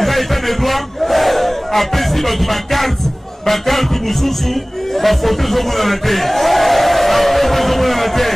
eza état de droit apesi bato bakarte bakarte mosusu bafoto ezomonana te bafoto ezomonana te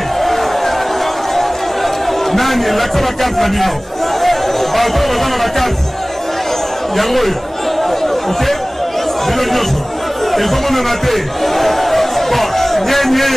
nani elakisa bakarte na bino bato oyo baza na bakarte yango oyo ok bino nyonso ezomonana te. Bon nyenye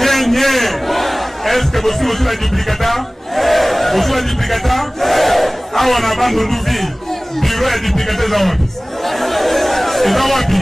nyenye estce bosi bozwi na duplicata bozwi na duplicata awa na bandundu ville biro ya duplicata eza wapi? Eza wapi?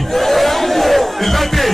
Eza te?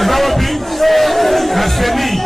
Eza wapi? Na seni.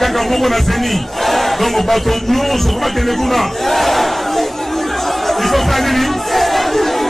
Kaka moko na seni. Donc bato nyonso bakende kuna ifosala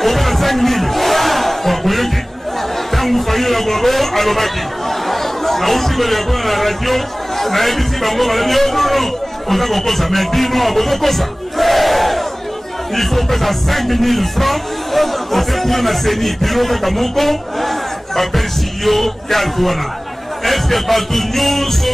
nini? Obena 5 mille oyoki ntango fayolo yango alobaki nausi kolela mpona na radio nayebisi bango balobi nono oza kokosa. Mais bino bozokosa. Il faut pesa 5 000 francs ote kuna na seni biro kaka moko bapesi yo carte wana estce bato nyonso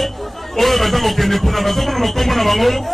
oyo baza kokende kuna bazomona makombo na bango?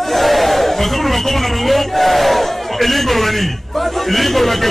Bazomona makombo na bango elingi koloba nini elingi kolobake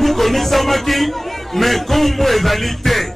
bokomisamaki mais kombo ezali te.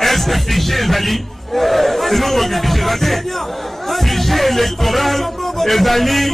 Estce fichier ezali? Elongoki fichier eza te. Fichier électoral ezali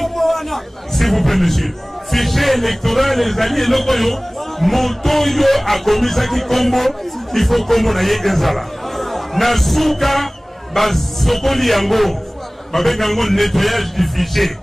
s'il vous plaît monsieur. Fichier électoral ezali eloko oyo moto oyo akomisaki kombo il faut kombo na ye ezala na suka basokoli yango babenga yango nettoyage du fichier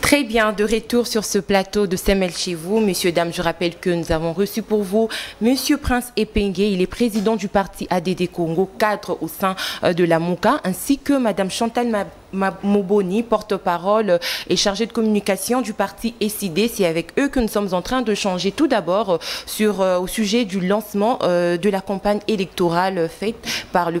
Très bien, de retour sur ce plateau de Semel chez vous. Messieurs, dames, je rappelle que nous avons reçu pour vous Monsieur Prince Epengue. Il est président du parti ADD Congo, cadre au sein de la MOCA, ainsi que Madame Chantal Moboni, porte-parole et chargée de communication du parti SID. C'est avec eux que nous sommes en train de changer tout d'abord sur au sujet du lancement de la campagne électorale faite par le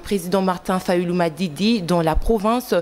président Martin Fayoulou Madidi dans la province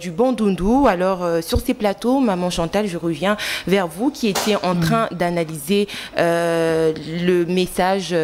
du Bandundu. Alors, sur ces plateaux, Maman Chantal, je reviens vers vous qui étiez en train d'analyser le message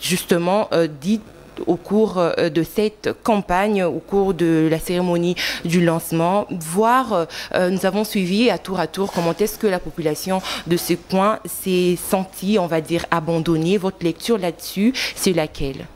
justement dit au cours de cette campagne, au cours de la cérémonie du lancement, voir, nous avons suivi à tour à tour comment est-ce que la population de ce coin s'est sentie, on va dire, abandonnée. Votre lecture là-dessus, c'est laquelle?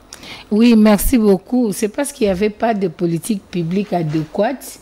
Oui, merci beaucoup. C'est parce qu'il n'y avait pas de politique publique adéquate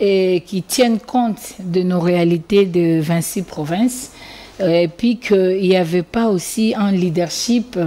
et qui tienne compte de nos réalités de 26 provinces. Euh, Et puis qu'il n'y avait pas aussi un leadership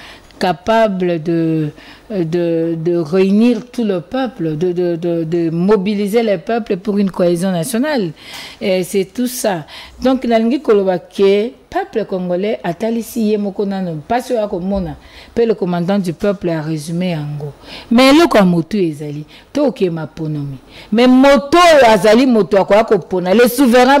capable de, de, de réunir tout le peuple, de, de, de, mobiliser le peuple pour une cohésion nationale. Et c'est tout ça. Donc, nalingi koloba ke peuple congolais atalisi ye moko nano mpasi oyo akomona mpe le commandant du peuple a résumé yango mais eloko ya motu ezali to okema ponomi mais moto azali moto akoya kopona le souverain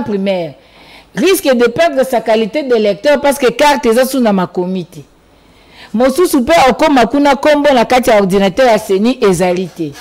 primaire. Risque de perdre sa qualité d'électeur parce que carte eza suna makomi te mosusu mpe okóma kuna nkombo na kati ya ordinateur ya seni ezali te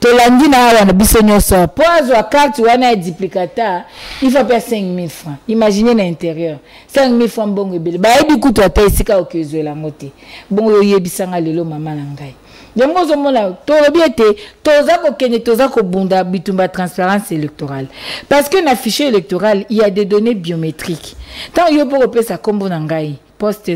tolandi na awa na biso nyonso. Mpo azwa carte wana ya duplicata il faut mpe 5000 francs. Imagine na intérieur 5000 francs mbongo ebele. Bayebi kutu ata esika okezwela yango te. Bongo oyebisanga lelo mama na ngai. Yango ozomona tolobi ete toza kokende toza kobunda bitumba ya transparence électorale. Parce que na fichier électoral il y a des données biométriques. Ntango yo mpo kopesa nkombo na ngai poste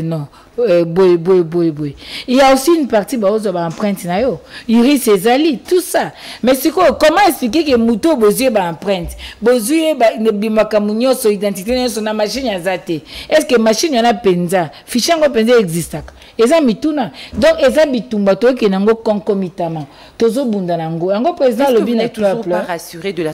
non. Euh, boye boye boye boye il y a aussi une partie baozwa baempreinte na yo. Iris ezali tout ça. Mais sikoyo comment expliquer ke motu oyo bozwi ye baempreinte bozwi ye ba- ne- bimakambo nyonso identité nyonso na machine aza te est ce que machine wana mpenza fiche yango mpenza existaka eza mituna. Donc eza bitumba toyokende yango concomitamment. Tozobunda na yango président Est-ce que vous na peuple pas rassuré de la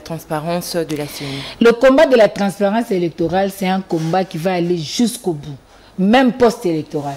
transparence de la CENI Le combat de la transparence électorale, c'est un combat qui va aller jusqu'au bout, même post-électoral.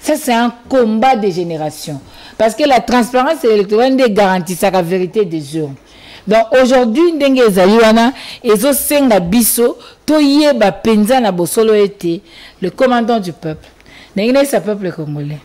Ça, c'est un combat des générations. Parce que la transparence électorale garantit la vérité des urnes. Donc aujourd'hui, ndenge ezali wana ezosenga biso toyeba penza na le commandant du peuple ndenge nayesa peuple congolais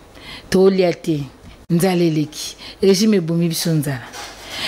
tolia te nzala régime ebomi biso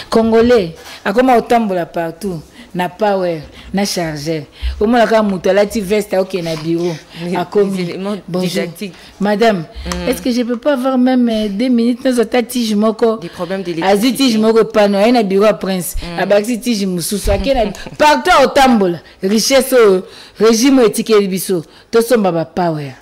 congolais akoma kotambola partout na power na chargeur. Omona kaka moto alati veste aokende na bureau. Akomi les éléments bonjour. didactiques. madame est-ce que je peux pas avoir même euh, deux minutes? Nazwa ta tige moko. Des problèmes azwi tige moko epano aye na bureau ya prince. Abakisi tige mosusu ake na partout aotambola richesse oyo régime oyo etikeli biso tosomba bapower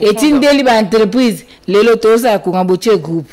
etindeli baentreprise lelo tozosala courant botie groupe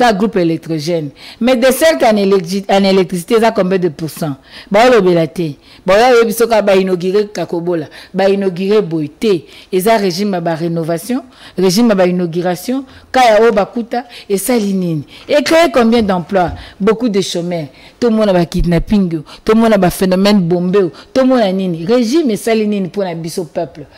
ka groupe électrogène mais de cercle en, électri en électricité eza combien de pourcent baolobela te baoya oyebi soki bainaugure kakobola bainaugure boye te eza régime ya barénovation régime ya bainauguration kaya oyo bakuta esali nini ecrée combien d'emplois? Beaucoup de chômeurs. Tomona bakidnapping oyo tomona baphénomène bombe oyo tomona nini. Régime esali nini mpona biso peuple.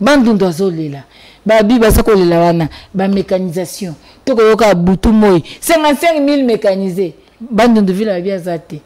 Bandundu azolela babi baza kolela wana bamécanisation tokoyoka butu moi. 55 000 mécanisés. Bandundu ville babi aza te.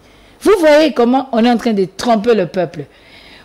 Vous voyez comment on est en train de tromper le peuple.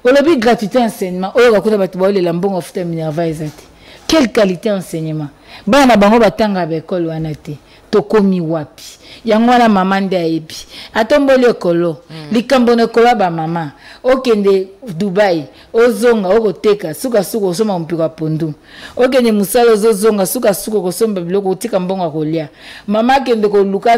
Olobi gratuité enseignement. Oyo bakuta bato baolela mbongo afuta minerva eza te. Quelle qualité enseignement. Bana na bango batanga baekole wana te tokomi wapi? Yango wana mama nde ayebi. Atomboli ekolo. Likambo na ekolo ya bamama okende dubai ozonga okoteka sukasuka osomba mopiko ya pondu. Okende mosala ozozonga sukasuka okosomba biloko otika mbongo ya kolia. Mama akende koluka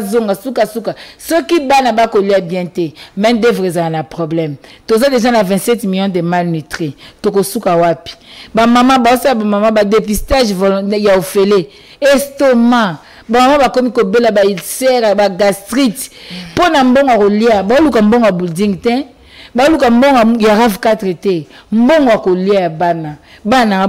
zonga sukasuka soki bana bakolia bien te main d'œuvre ezala na problème. Toza déjà na 27 millions de malnutri tokosuka wapi? Bamama baosala bamama badepistage ya ofele. Estoma bamama bakomi kobela baulcere bagastrite mpo na mbongo ya kolia baoluka mbongo ya building te baluka mbongo ya raf 4 te mbongo ya kolia ya bana. Bana nanga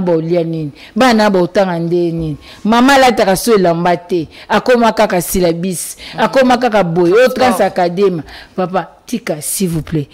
baolia nini. Bana nanga baotanga nde nini. Mama alataka so elamba te akóma kaka silabis akóma kaka boye oyo trans académa papa tika s'il vous plaît.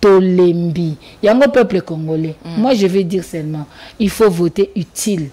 Tolembi. Yango peuple congolais. Moi je vais dire seulement il faut voter utile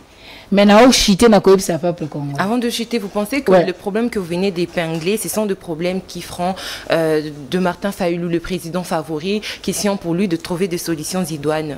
mais naochite nakoyebisa peuple congolais Avant de chuter, vous pensez que Ouais. le problème que vous venez d'épingler, ce sont des problèmes qui feront euh, de Martin Fayoulou le président favori, question pour lui de trouver des solutions idoines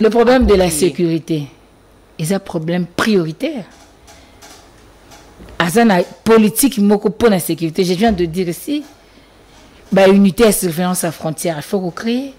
Le problème de la sécurité est un problème prioritaire. Aza na politique moko pour la sécurité, je viens de dire ici, bah, unité à surveillance à frontière, il faut qu'on crée.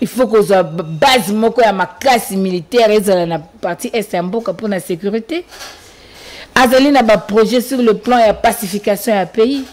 Il faut qu'on ait base moko ya makasi militaire ezala na partie est ya mboka pour la sécurité. Azali na ba projet sur le plan ya pacification ya pays.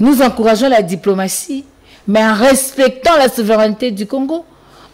Nous encourageons la diplomatie, mais en respectant la souveraineté du Congo,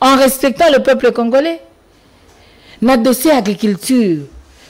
en respectant le peuple congolais. Notre dossier agriculture,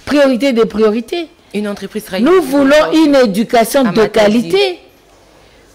priorité des priorités. Une entreprise Nous voulons une éducation de qualité.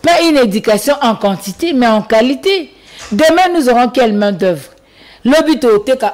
Pas une éducation en quantité, mais en qualité. Demain, nous aurons quelle main d'œuvre lobi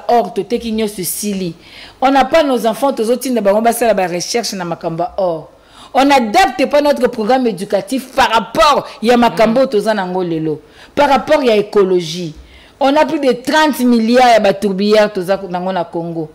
or toteki nyonso sili. On n'a pas nos enfants tozotinda bango basala barecherche na makambo or. On n'adapte pas notre programme éducatif par rapport ya makambo toza nango lelo par rapport ya écologie. On a plus de 30 milliards ya batourbière toza nango na congo.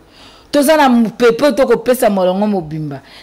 Toza na mopepe tokopesa molongo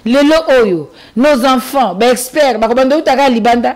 lelo oyo nos enfants baexpert bakobanda utaka libanda?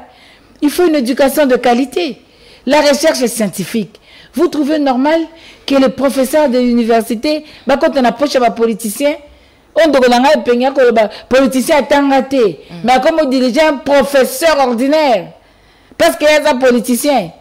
Il faut une éducation de qualité la recherche est scientifique. Vous trouvez normal que les professeurs de l'université ya bapoliticien oyo ndeko na ngai epengi akoloba politicien atanga te mm. mais akomi odirige un professeur ordinaire parce que aza politicien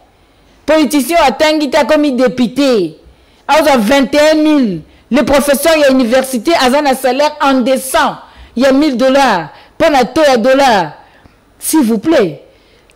politicien atangi te akomi député azwa 21 000 le professeur ya université aza na salaire en décent. Ya 1000 dollars. Mpo na taux ya dollar s'il vous plaît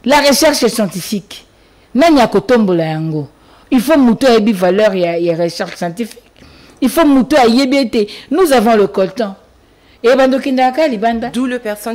la recherche scientifique nani akotombola yango? Il faut moto ayebi valeur ya, ya recherche scientifique. Il faut moto ayebi ete nous avons le coltan. Eyebanda okendaka kaka libanda.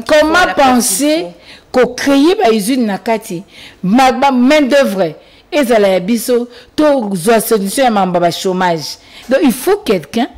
Comment penser kocréer bausine na kati main d'œuvre ezala ya biso tozwa solution ya mambo ya bachômage donc il faut quelqu'un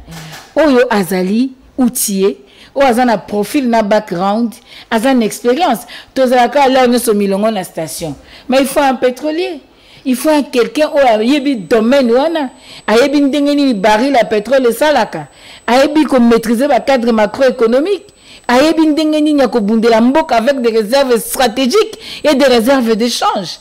oyo azali outillé oyo aza na profil na background aza na expérience. Tozalaka aleur nyonso milongo na station. Mais il faut un pétrolier. Il faut un quelqu'un oyo ayebi domaine wana. Ayebi ndenge nini baril ya pétrole esalaka. Ayebi komaîtrise bacadre macroéconomique. Ayebi ndenge nini ya kobundela mboka avec des réserves stratégiques et des réserves d'échange.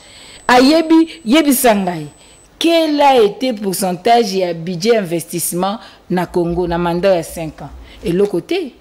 Ayebi yebisa ngai quel a été pourcentage ya budget investissement na congo na mandat ya 5 ans? Eloko te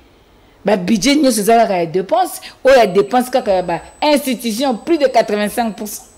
babudget nyonso eza kaka ya dépense oyo ya dépense kaka bainstitution plus de 85%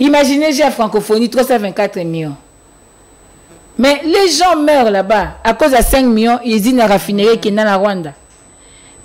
Imaginez, j'ai francophonie, 324 millions. Mais les gens meurent là-bas à cause de 5 millions, ils disent la raffinerie qui est dans la Rwanda.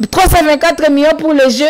324 millions pour les jeux.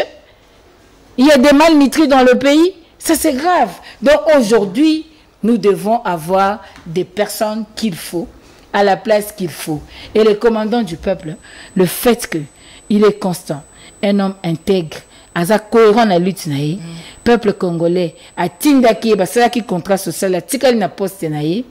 Il y a des malnutris dans le pays. Ça, c'est grave. Donc aujourd'hui, nous devons avoir des personnes qu'il faut, à la place qu'il faut. Et le commandant du peuple, le fait qu'il est constant, un homme intègre, aza cohérent na lutte na ye peuple congolais atindaki ye basalaki contrat social atikali na poste na ye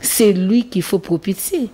c'est lui qu'il faut propitier.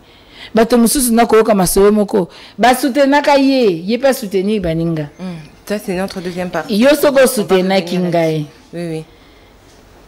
Bato mosusu nakoyoka masolo moko basutenaka ye ye mpe asoutenir baninga. Hmm, ça c'est notre deuxième partie. Yo soki osoutenaki ngai. oui, oui.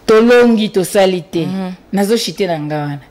tolongi tosali te. -hmm. nazoshite na nga wana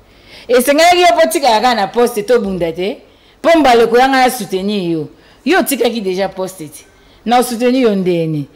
esengelaki yo mpo tikala kaka na poste tobunda te mpo mbaleko ya ngai asoutenir yo. Yo otikaki déjà poste te. Na osoutenir yo ndeni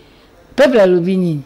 peuple alobi nini?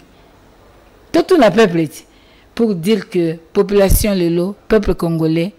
Totuna peuple ti pour dire que population lelo peuple congolais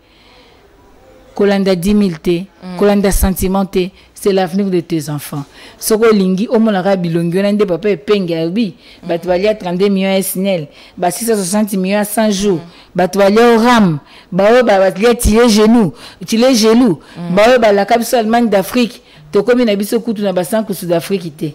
kolanda 10 000 te mm. kolanda sentiment te c'est l'avenir de tes enfants. Soki olingi omonaka bilongi wana nde papa epenge alobi mm. bato balia 32 millions ya snel ba 660 millions ya 100 jours. Mm. bato balia oram baoyo balia tile genou tile gelou baoyo balaka biso allemagne d'afrique. Tokomi na biso kutu na basankusu d'afrike te.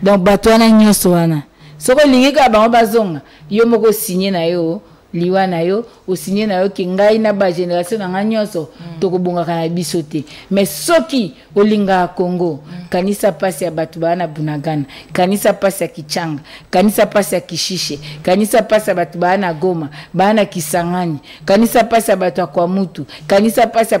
Donc bato wana nyonso wana. Soki olingi kaka bango bazonga. Yo moko osinye na yo liwa na yo osinye na yo ke ngai na bagénération na ngai nyonso mm. tokobongaka na biso te mais soki olingaka congo mm. kanisa mpasi ya bato baa na bunagana kanisa mpasi ya kichanga kanisa mpasi ya kishishe kanisa mpasi ya bato baa na goma baa na kisangani kanisa mpasi ya bato ya kwamutu kanisa mpasi ya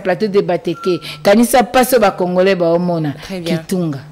plateau de bateke kanisa mpasi oyo bakongolais baomona kitunga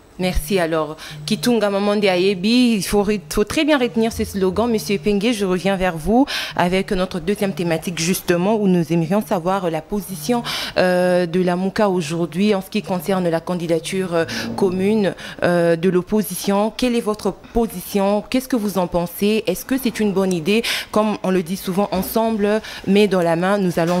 Merci. Alors, Kitunga Mamande Ayebi, il faut, très bien retenir ce slogan. Monsieur Pengue, je reviens vers vous avec notre deuxième thématique, justement, où nous aimerions savoir la position euh, de la MOUCA aujourd'hui en ce qui concerne la candidature euh, commune euh, de l'opposition. Quelle est votre position? Qu'est-ce que vous en pensez? Est-ce que c'est une bonne idée? Comme on le dit souvent, ensemble, mais dans la main, nous allons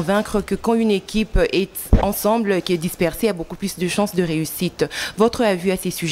vaincre que quand une équipe est ensemble, qui est dispersée, a beaucoup plus de chances de réussite. Votre avis à ces sujets?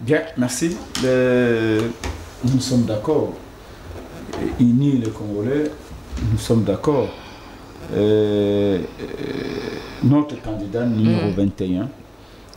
Bien, merci. Nous sommes d'accord. Unis les Congolais, nous sommes d'accord. Euh, notre candidat numéro 21 mm.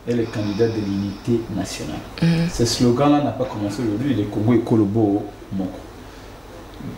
est le candidat de l'unité nationale. Mm. Ce slogan-là n'a pas commencé aujourd'hui, le Congo est Kolobo Moko.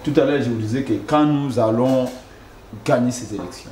Tout à l'heure, je vous disais que quand nous allons gagner ces élections,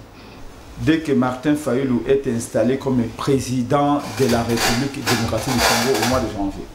dès que Martin Fayoulou est installé comme président de la République démocratique du Congo au mois de janvier,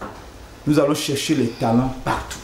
nous allons chercher les talents partout.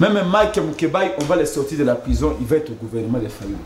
Même Mike Moukebaï, on va les sortir de la prison, il va être au gouvernement de Fayoulou.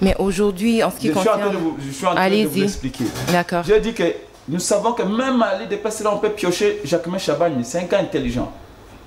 Mais aujourd'hui, en ce qui Je suis en train concerne... de vous, je suis en train de vous expliquer. D'accord. J'ai dit que nous savons que même à l'île de là, on peut piocher Jacquemin Chabagne, c'est un cas intelligent.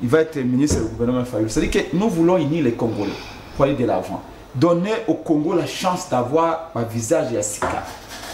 Il va être ministre du gouvernement Fayoulou. C'est-à-dire que nous voulons unir les Congolais pour aller de l'avant. Donner au Congo la chance d'avoir un visage Yassika,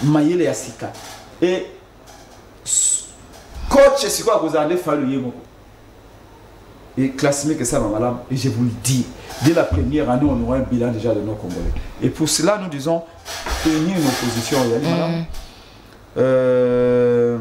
Mayele Yassika. Et coach, c'est quoi vous allez faire le Yémoko et classement que ça, madame, et je vous le dis, dès la première année, on aura un bilan déjà de nos Congolais. Et pour cela, nous disons, tenir une opposition, a dit, madame? Euh,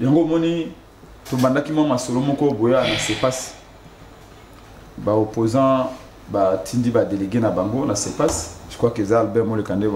yango moni tobandaki mwa masolo moko boye na sepas baopposant batindi badélégué na bango na sepas je crois que eza albert moleka nde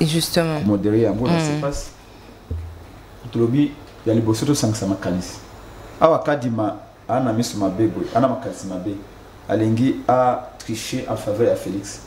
justement. komodere yango na Mm. sepas tolobi ya liboso tosangisa makanisi. Awa kadima aa na miso mabe boye aa na makanisi mabe. Alingi atriche en faveur ya félix.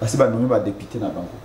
Basi banomi badepute na bango.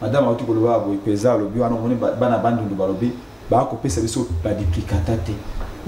Madame auti koloba boye mpenza alobi wana omoni ba- bana bandundu balobi bakopesa biso baduplicata te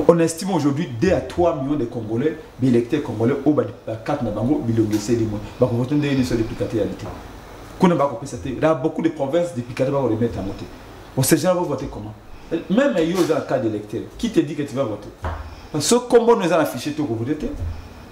on estime aujourd'hui 2 à 3 millions de congolais baélecteurs congolais oyo bakarte na bango bilongo eseli moi. Bakovote ndenge nyonso duplicate ya te kuna bakopesa te dans beaucoup de provinces duplicate bakoremettre yango te bon ces gens vont voter comment? Même yo oza na cas d'électeur. Qui te dit que tu vas voter? Parce que kombo no eza na fichier te okovote te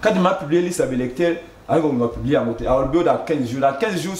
kadi ma publie liste ya baélecteur akokonga publie yango te alobi oyo dans 15 jours dans 15 jours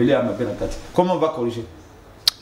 ya mabe na kati comment on va corriger?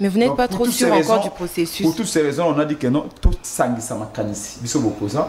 Mais vous n'êtes pas trop sûr encore raisons- du processus. Pour toutes ces raisons, on a dit que non, tout sangisa makanisi, biso opposant,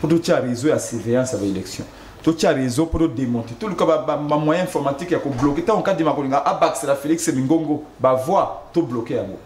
pour tout ya réseau ya surveillance avec élection. Tout ya réseau pour démonter. Tout le cas, ba, ba, ba moyen informatique ya ko bloquer. Tant on cas de makolinga, abax la Félix Mingongo, ba voix, tout bloqué yango.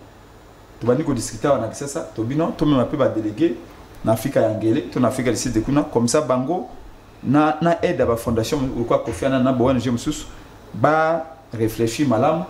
To bandi ko discuter on a dit ça, to bino, to même un peu délégué na Afrika ya ngele, to na Afrika du Sud de kuna, comme ça bango na na aide à ba fondation ou quoi Kofi Annan na ba ONG mususu ba réfléchir malam.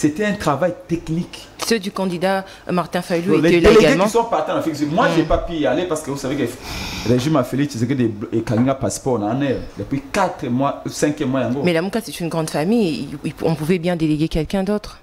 C'était un travail technique. Ceux du candidat Martin Fayoulou Les étaient là également. qui sont partis en Afrique, moi Mm. j'ai pas pu y aller parce que vous savez que le régime a fait Tshisekedi et Kalinga passeport en air depuis 4 mois, 5 mois en gros. Mais la Mouka, c'est une grande famille. il- il- On pouvait bien déléguer quelqu'un d'autre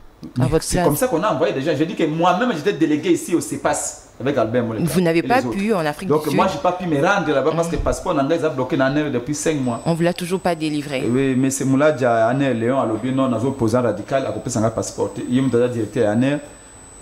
C'est comme ça qu'on a envoyé des gens. Je dis que moi-même j'étais délégué ici au CEPAS avec Albert Moleka. Vous n'avez pas pu en Afrique Donc du Sud. moi j'ai pas pu me rendre là-bas parce que le passeport en anglais a bloqué en air depuis 5 mois. On vous l'a toujours pas délivré. Oui, mais c'est Moula Dia Aner Léon à l'objet non, dans opposant radical à couper son passeport. Il me donne directeur Aner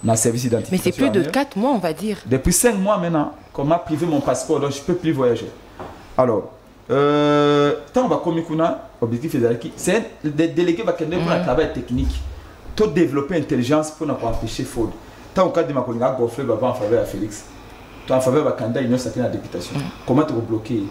dans le service Mais d'identification. c'est plus de ANER. 4 mois, on va dire. Depuis 5 mois maintenant, qu'on m'a privé mon passeport, donc je ne peux plus voyager. Alors, euh, tant on va comme kuna, objectif c'est des délégués qui pour un travail technique, to développer intelligence mpona koempêche fraude. Ntango kadima kolinga gonfle baba en faveur ya félix to en faveur bakanda nyonso mm. ake na députation comment tokobloke ye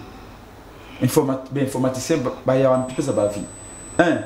bainformaticien bayawa mpesa bavi un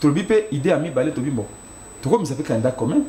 tolobi mpe idée ya mibale tolobi mbo tokomisa mpe candidat commun?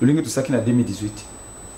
Lolenge tosalaki na 2018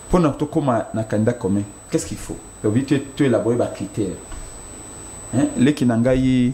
mpona tokóma na candidat commun qu'est ce qu'il faut? Tolobi toélabore bacritère leki na ngai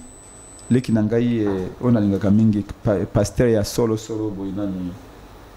leki na ngai eh, oyo nalingaka mingi pa, paster ya solo solo boye nani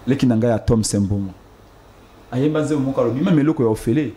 leki na ngai ya tom sembomo ayemba nzembo moko alobi meme eloko ya ofele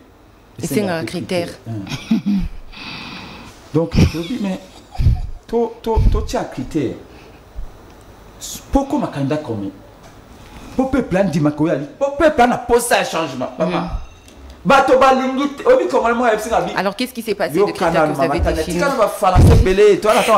Esengaka critère. donc tobi to totia critère. Po koma candidat commun po peuple andimaka oyo ali po peuple ana posa ya changement mama bato balingi te. Obi moko bi Alors qu'est-ce qui s'est passé de critères que vous avez ana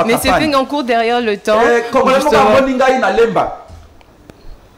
Mais c'est fait en cours derrière le temps. kongole moko justement. amoni ngai na lemba?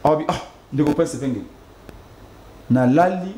Aobi ah ndeko nalali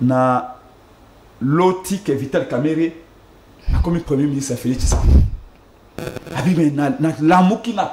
na loti ke vital camere akomi premier ministre ya félix tshisekedi. Abi me na- nalamuki na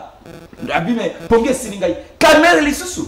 abi me pongi esili ngai. Camere lisusu.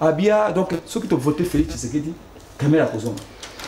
Abia donc soki tovote félix tshisekedi camere akozonga.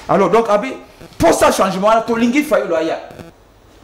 Alors donc abi mposa changement wana tolingi fayolo aya.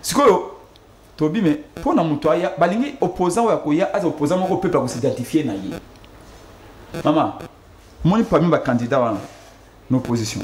Sikoyo tobi me mpo na moto aya balingi opposant oyo akoya aza opposant moko peuple akosidentifie na ye. Mama moni parmi bacandidat wana na opposition.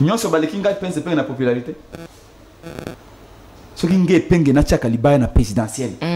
Nyonso baleki ngai mpenza epenge na popularité. Soki ngai epenge natiaka libaya na présidentielle. Mm.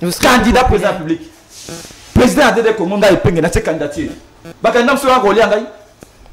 Candidat président ya public. Président ya dede congo ngai epenge natie candidature bakandidat mosusu baka kolia ngai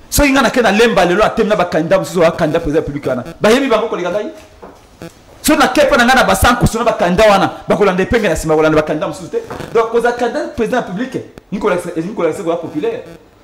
soki ngai nake na lemba lelo atemi na bakandidat mosusu baka candidat président ya public wana. Bayembi bango koleka ngai so nake mpo na ngai na basankusu na bakanda wana. Bakolanda epenge na nsima bakolanda bakanda mosusu te. Donc kozala candidat président ya publike elingi kolakisa koya populaire.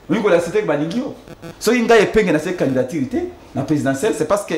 Olingi kolakisa te balingi yo soki ngai epenge na se candidature te. Na présidentielle c'est parce que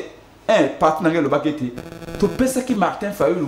un parti na ngai elobaki ete. Topesaki martin fayulu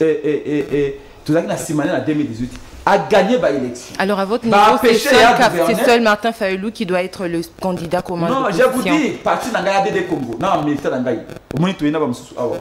eh, eh, eh, eh, tozalaki na nsima ne na 2018 agagné baélection Alors, à votre niveau, c'est seul, Martin Fayoulou qui doit être le candidat commun non je vous dis parti na ngai ya dd congo na bamilitaire na ngai omoni toyei na bamosusu awa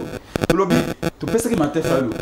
tolobi topesaki martin fayulu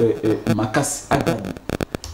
eh, eh, makasi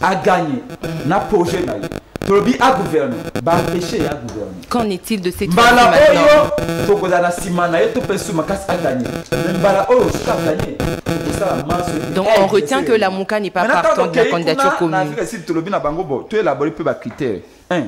aganye na na ye tolobi agouverne baempêche ye agouverne Qu'en est-il de cette mbala fois-ci maintenant oyo tokozala na nsima na ye topesi makasi aganye me mbala oyo soki aganye tokosala maso ete Donc, on retient que la Mouka n'est pas partant tant de la candidature commune. tolobi na bango bo toélabore mpe bacritère un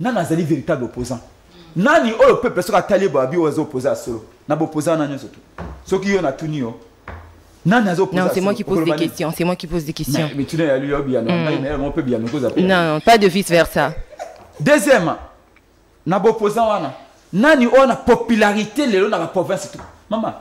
nani azali véritable opposant. Nani oyo peuple soki atali babi oyo aza opposé ya solo? Na boposant wana nyonso to soki yo natuni yo nani aza opposé Non, c'est moi qui pose des questions. C'est moi qui pose des questions. Mais- mais tuna ya lui yo biyano ngai na ye mo mpe biyano koza pe Non, pas de vice-versa. deuxième na boposant wana. Nani oyo na popularité lelo na baprovince to mama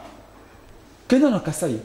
kende na kasai.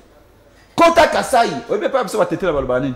Kota kasai. Oyebi epai biso batetela baloba nini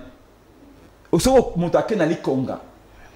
soki moto ake na likonga.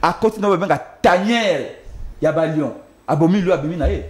Akoti na babenga taniere ya balion abomi lo abimi na ye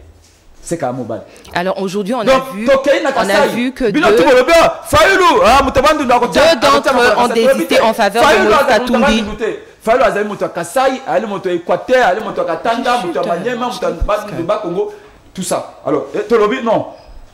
mobali Alors, aujourd'hui, on a vu, on a vu que bino deux, tokolobi fayulu ah, moto bandundu akotia- Deux d'entre akotia eux moto ya ont désisté en faveur de Moïse Katumbi. bandundu te fayulu azali moto ya kasai azali moto ya équateur azali moto ya katanga moto ya manyema moto ya bandundu bakongo tout ça alors eh, tolobi non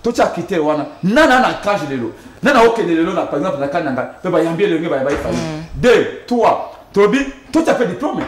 totia critère wana nana na cage lelo nana okende lelo na par exemple na kani na ngai mpe bayambi elenge baya bayi fayulu deux trois tolobi totia mpe diplôme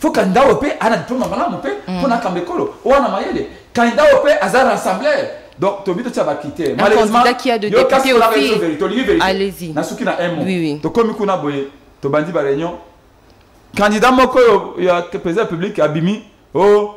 fo kanda oyo mpe ana diplôme malamu mpe mpo nakamba ekolo wana mayele kanda oyo mpe aza rassembleur donc tobi totia bacritère Un candidat qui a de députés aussi. Allez-y. nasuki na un mot. Oui, oui. tokomi kuna boye tobandi baréunion candidat moko oyo ya président public abimi. O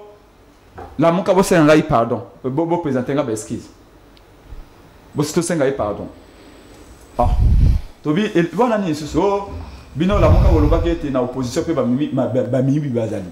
lamuka bosenga ngai pardon. Bo- boprésente nga baexcuse bosi tosenga ye pardon. Ah. Tobi wana nini lisusu o bino lamuka bolobaki ete na opposition mpe bamimi bazali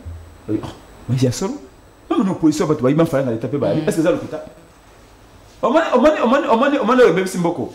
ya solo meme na opposition bato bayiba mfalanga leta mpe bayali est ce que eza lokuta omoni oyo ebebisi mboko.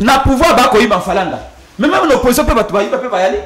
Na pouvoir bakoyiba mfalanga mais même na opposition mpe bato bayiba mpe bayali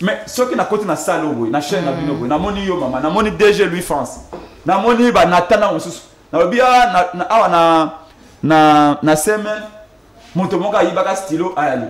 mais soki nakoti na sale oyo boye na chaîne na bino boye namoni yo mama namoni dg louis france namoni banatana mosusu nalobi awa na- na- awa na na na semaine moto moko ayibaka stylo ayali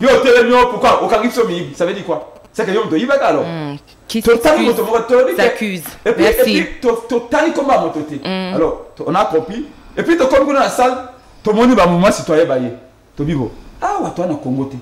yo otelemi o pourquoi? Okangi biso miyibi ça veut dire quoi? C'est que yo moto oyibaka alors. Hmm, qui totali moto moko tolobi te- s'accuse. et puis- et Merci. puis to- totali komba moto te alors to- on a compris. Et puis tokomi kuna na salle tomoni bamouvement citoyen baye tobibo. Awa toa na congo te.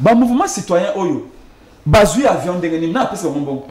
Bamouvement citoyen oyo bazwi avion ndenge nini na apesi bango mbongo.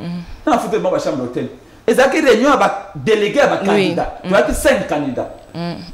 Na afute bango bachambre d'hôtel. Ezalaki réunion ya badélégué ya bacandidat toyaki cinq candidat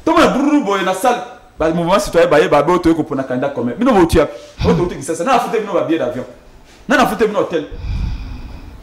tomona bururu boye na salle bamouvement citoyen baye babe oyo toyei kopona candidat commun. Bino botia oyo touti kisasa. Na afute bino babillet d'avion. Bino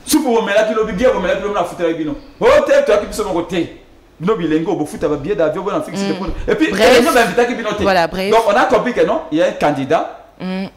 supu bino toyaki biso moko te bino babillet d'avion bona mpona et puis Bref. réunion bainvitaki bino te Voilà, bref. donc on a compris que non? Il y a un candidat Hmm.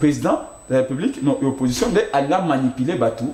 président de la république non opposition nde alinga manipule bato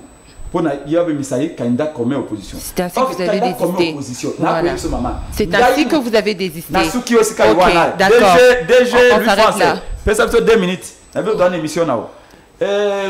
mpona ye abimisa ye candidat commun opposition C'est ainsi Or, que vous avez désisté. opposition Voilà. nakoyebi biso mama C'est ainsi que vous avez désisté. nasuki wana d'accord. dg dg On- on lui s'arrête français là. pesa biso 2 minutes nabi odana émission nao Euh,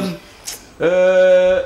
euh,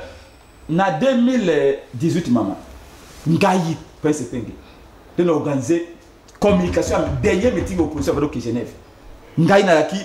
na 2018 mama ngai prince penge nde na organise communication ya dernier meeting opposition avadoke genève ngai nayaki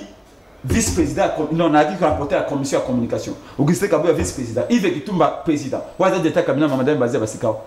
vice président ya com- non nayaki rapporteur ya commission ya communication. Augustin kabo ya vice président ive kitumba président. Oyo aza directeur cabinet mamadame bazia basika awa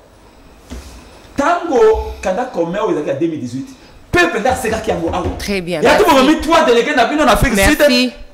ntango kanda oyo ezalaki ya 2018 peuple nde asekaki yango awa. Très bien. yaki merci. bokomi trois délégué na bino na afrique sud.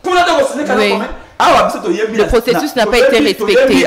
Kuna nde kosene kanda Oui. commun Le processus na- pas été respecté.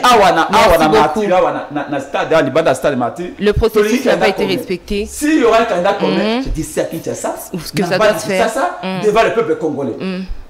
Le processus n'a pas été respecté. si y aura un candidat commun Mhm. je dis c'est à Kinshasa Ou ce que ça doit faire. Mhm. devant le peuple congolais.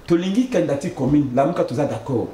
Tolingi candidature commune lamuka toza d'accord.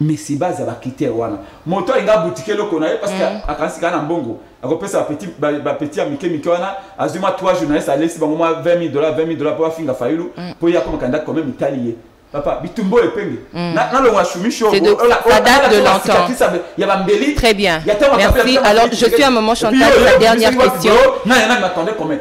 Mais si base ya bacritère wana. Moto alinga abutike eloko na ye parce que akanisi kaka na mbongo. Akopesa bapeti ba- bapeti ya mike wana. Azwi mwa trois journaliste alesi bango mwa 20 000 dollars 20 000 dollars mpo bafinga fayulu. Mpo ye akoma candidat commun mitali ye papa bitumbo epenge Na- nalongwa shumi show C'est de- Oh, la- ça oh, date la- de la- longtemps. Très bien. Merci. Alors, je suis à Maman Et puis, Chantal, sa yo, dernière question.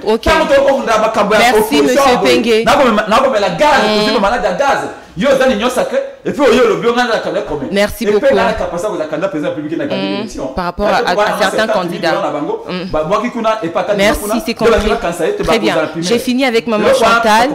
Ok. Merci, monsieur Penge. nakomela gaz yo oza ninyo sacré oyo olobi onga comment Merci beaucoup. kozakanda président na élection Par rapport à- certains candidats. na bango kuna epataki Merci, c'est compris. Très bien. J'ai fini avec Maman Chantal.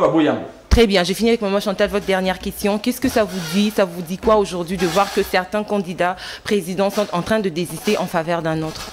baboyango Très bien, j'ai fini avec Maman Chantal. Votre dernière question. Qu'est-ce que ça vous dit? Ça vous dit quoi aujourd'hui de voir que certains candidats présidents sont en train de désister en faveur d'un autre?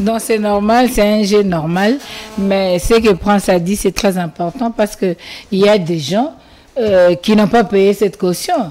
Donc c'est normal, c'est un jeu normal, mais ce que Prince a dit, c'est très important parce que il y a des gens euh, qui n'ont pas payé cette caution.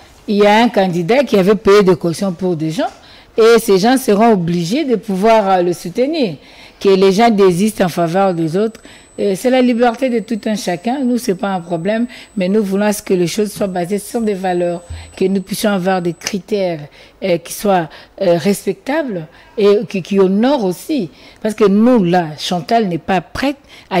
Il y a un candidat qui avait payé des cautions pour des gens et ces gens seront obligés de pouvoir euh, le soutenir. Que les gens désistent en faveur des autres, c'est la liberté de tout un chacun. Nous, c'est pas un problème, mais nous voulons que les choses soient basées sur des valeurs, que nous puissions avoir des critères euh, qui soient euh, respectables et qui, qui honorent aussi. Parce que nous, là, Chantal n'est pas prête à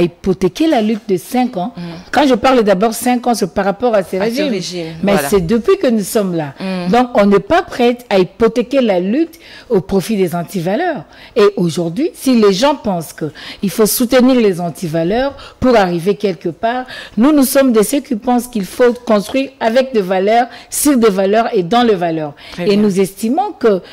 hypothéquer la lutte de 5 ans. Quand je parle d'abord 5 ans, c'est par rapport à ces À régimes. régime, Mais voilà. c'est depuis que nous sommes là. Donc, on n'est pas prête à hypothéquer la lutte au profit des antivaleurs. Et aujourd'hui, si les gens pensent qu'il faut soutenir les antivaleurs pour arriver quelque part, nous, nous sommes de ceux qui pensent qu'il faut construire avec des valeurs, sur des valeurs et dans les valeurs. Très et bien. nous estimons que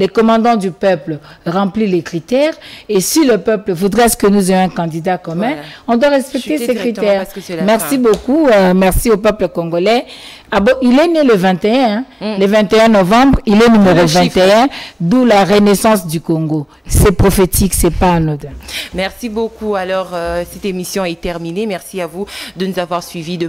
les commandants du peuple remplissent les critères. Et si le peuple voudrait que nous ayons un candidat commun, Voilà. on doit respecter ces critères. Merci beaucoup. euh, merci au peuple congolais. Ah bon, il est né le 21, hein, le 21 novembre, il est numéro Mm. Le chiffre. 21, d'où la renaissance du Congo. C'est prophétique, c'est pas anodin. Merci beaucoup. Alors, euh, cette émission est terminée. Merci à vous de nous avoir suivis de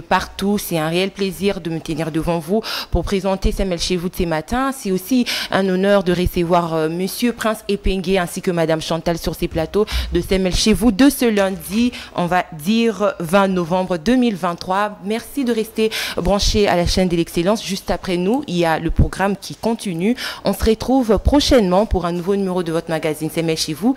partout. C'est un réel plaisir de me tenir devant vous pour présenter Samuel chez vous de ce matin. C'est aussi un honneur de recevoir euh, Monsieur Prince Epengue ainsi que Madame Chantal sur ces plateaux de Samuel chez vous de ce lundi, on va dire 20 novembre 2023. Merci de rester branché à la chaîne de l'excellence. Juste après nous, il y a le programme qui continue. On se retrouve prochainement pour un nouveau numéro de votre magazine Samuel chez vous.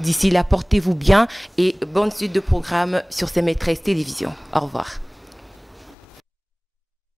D'ici là, portez-vous bien et bonne suite de programme sur ces maîtresses télévision. Au revoir.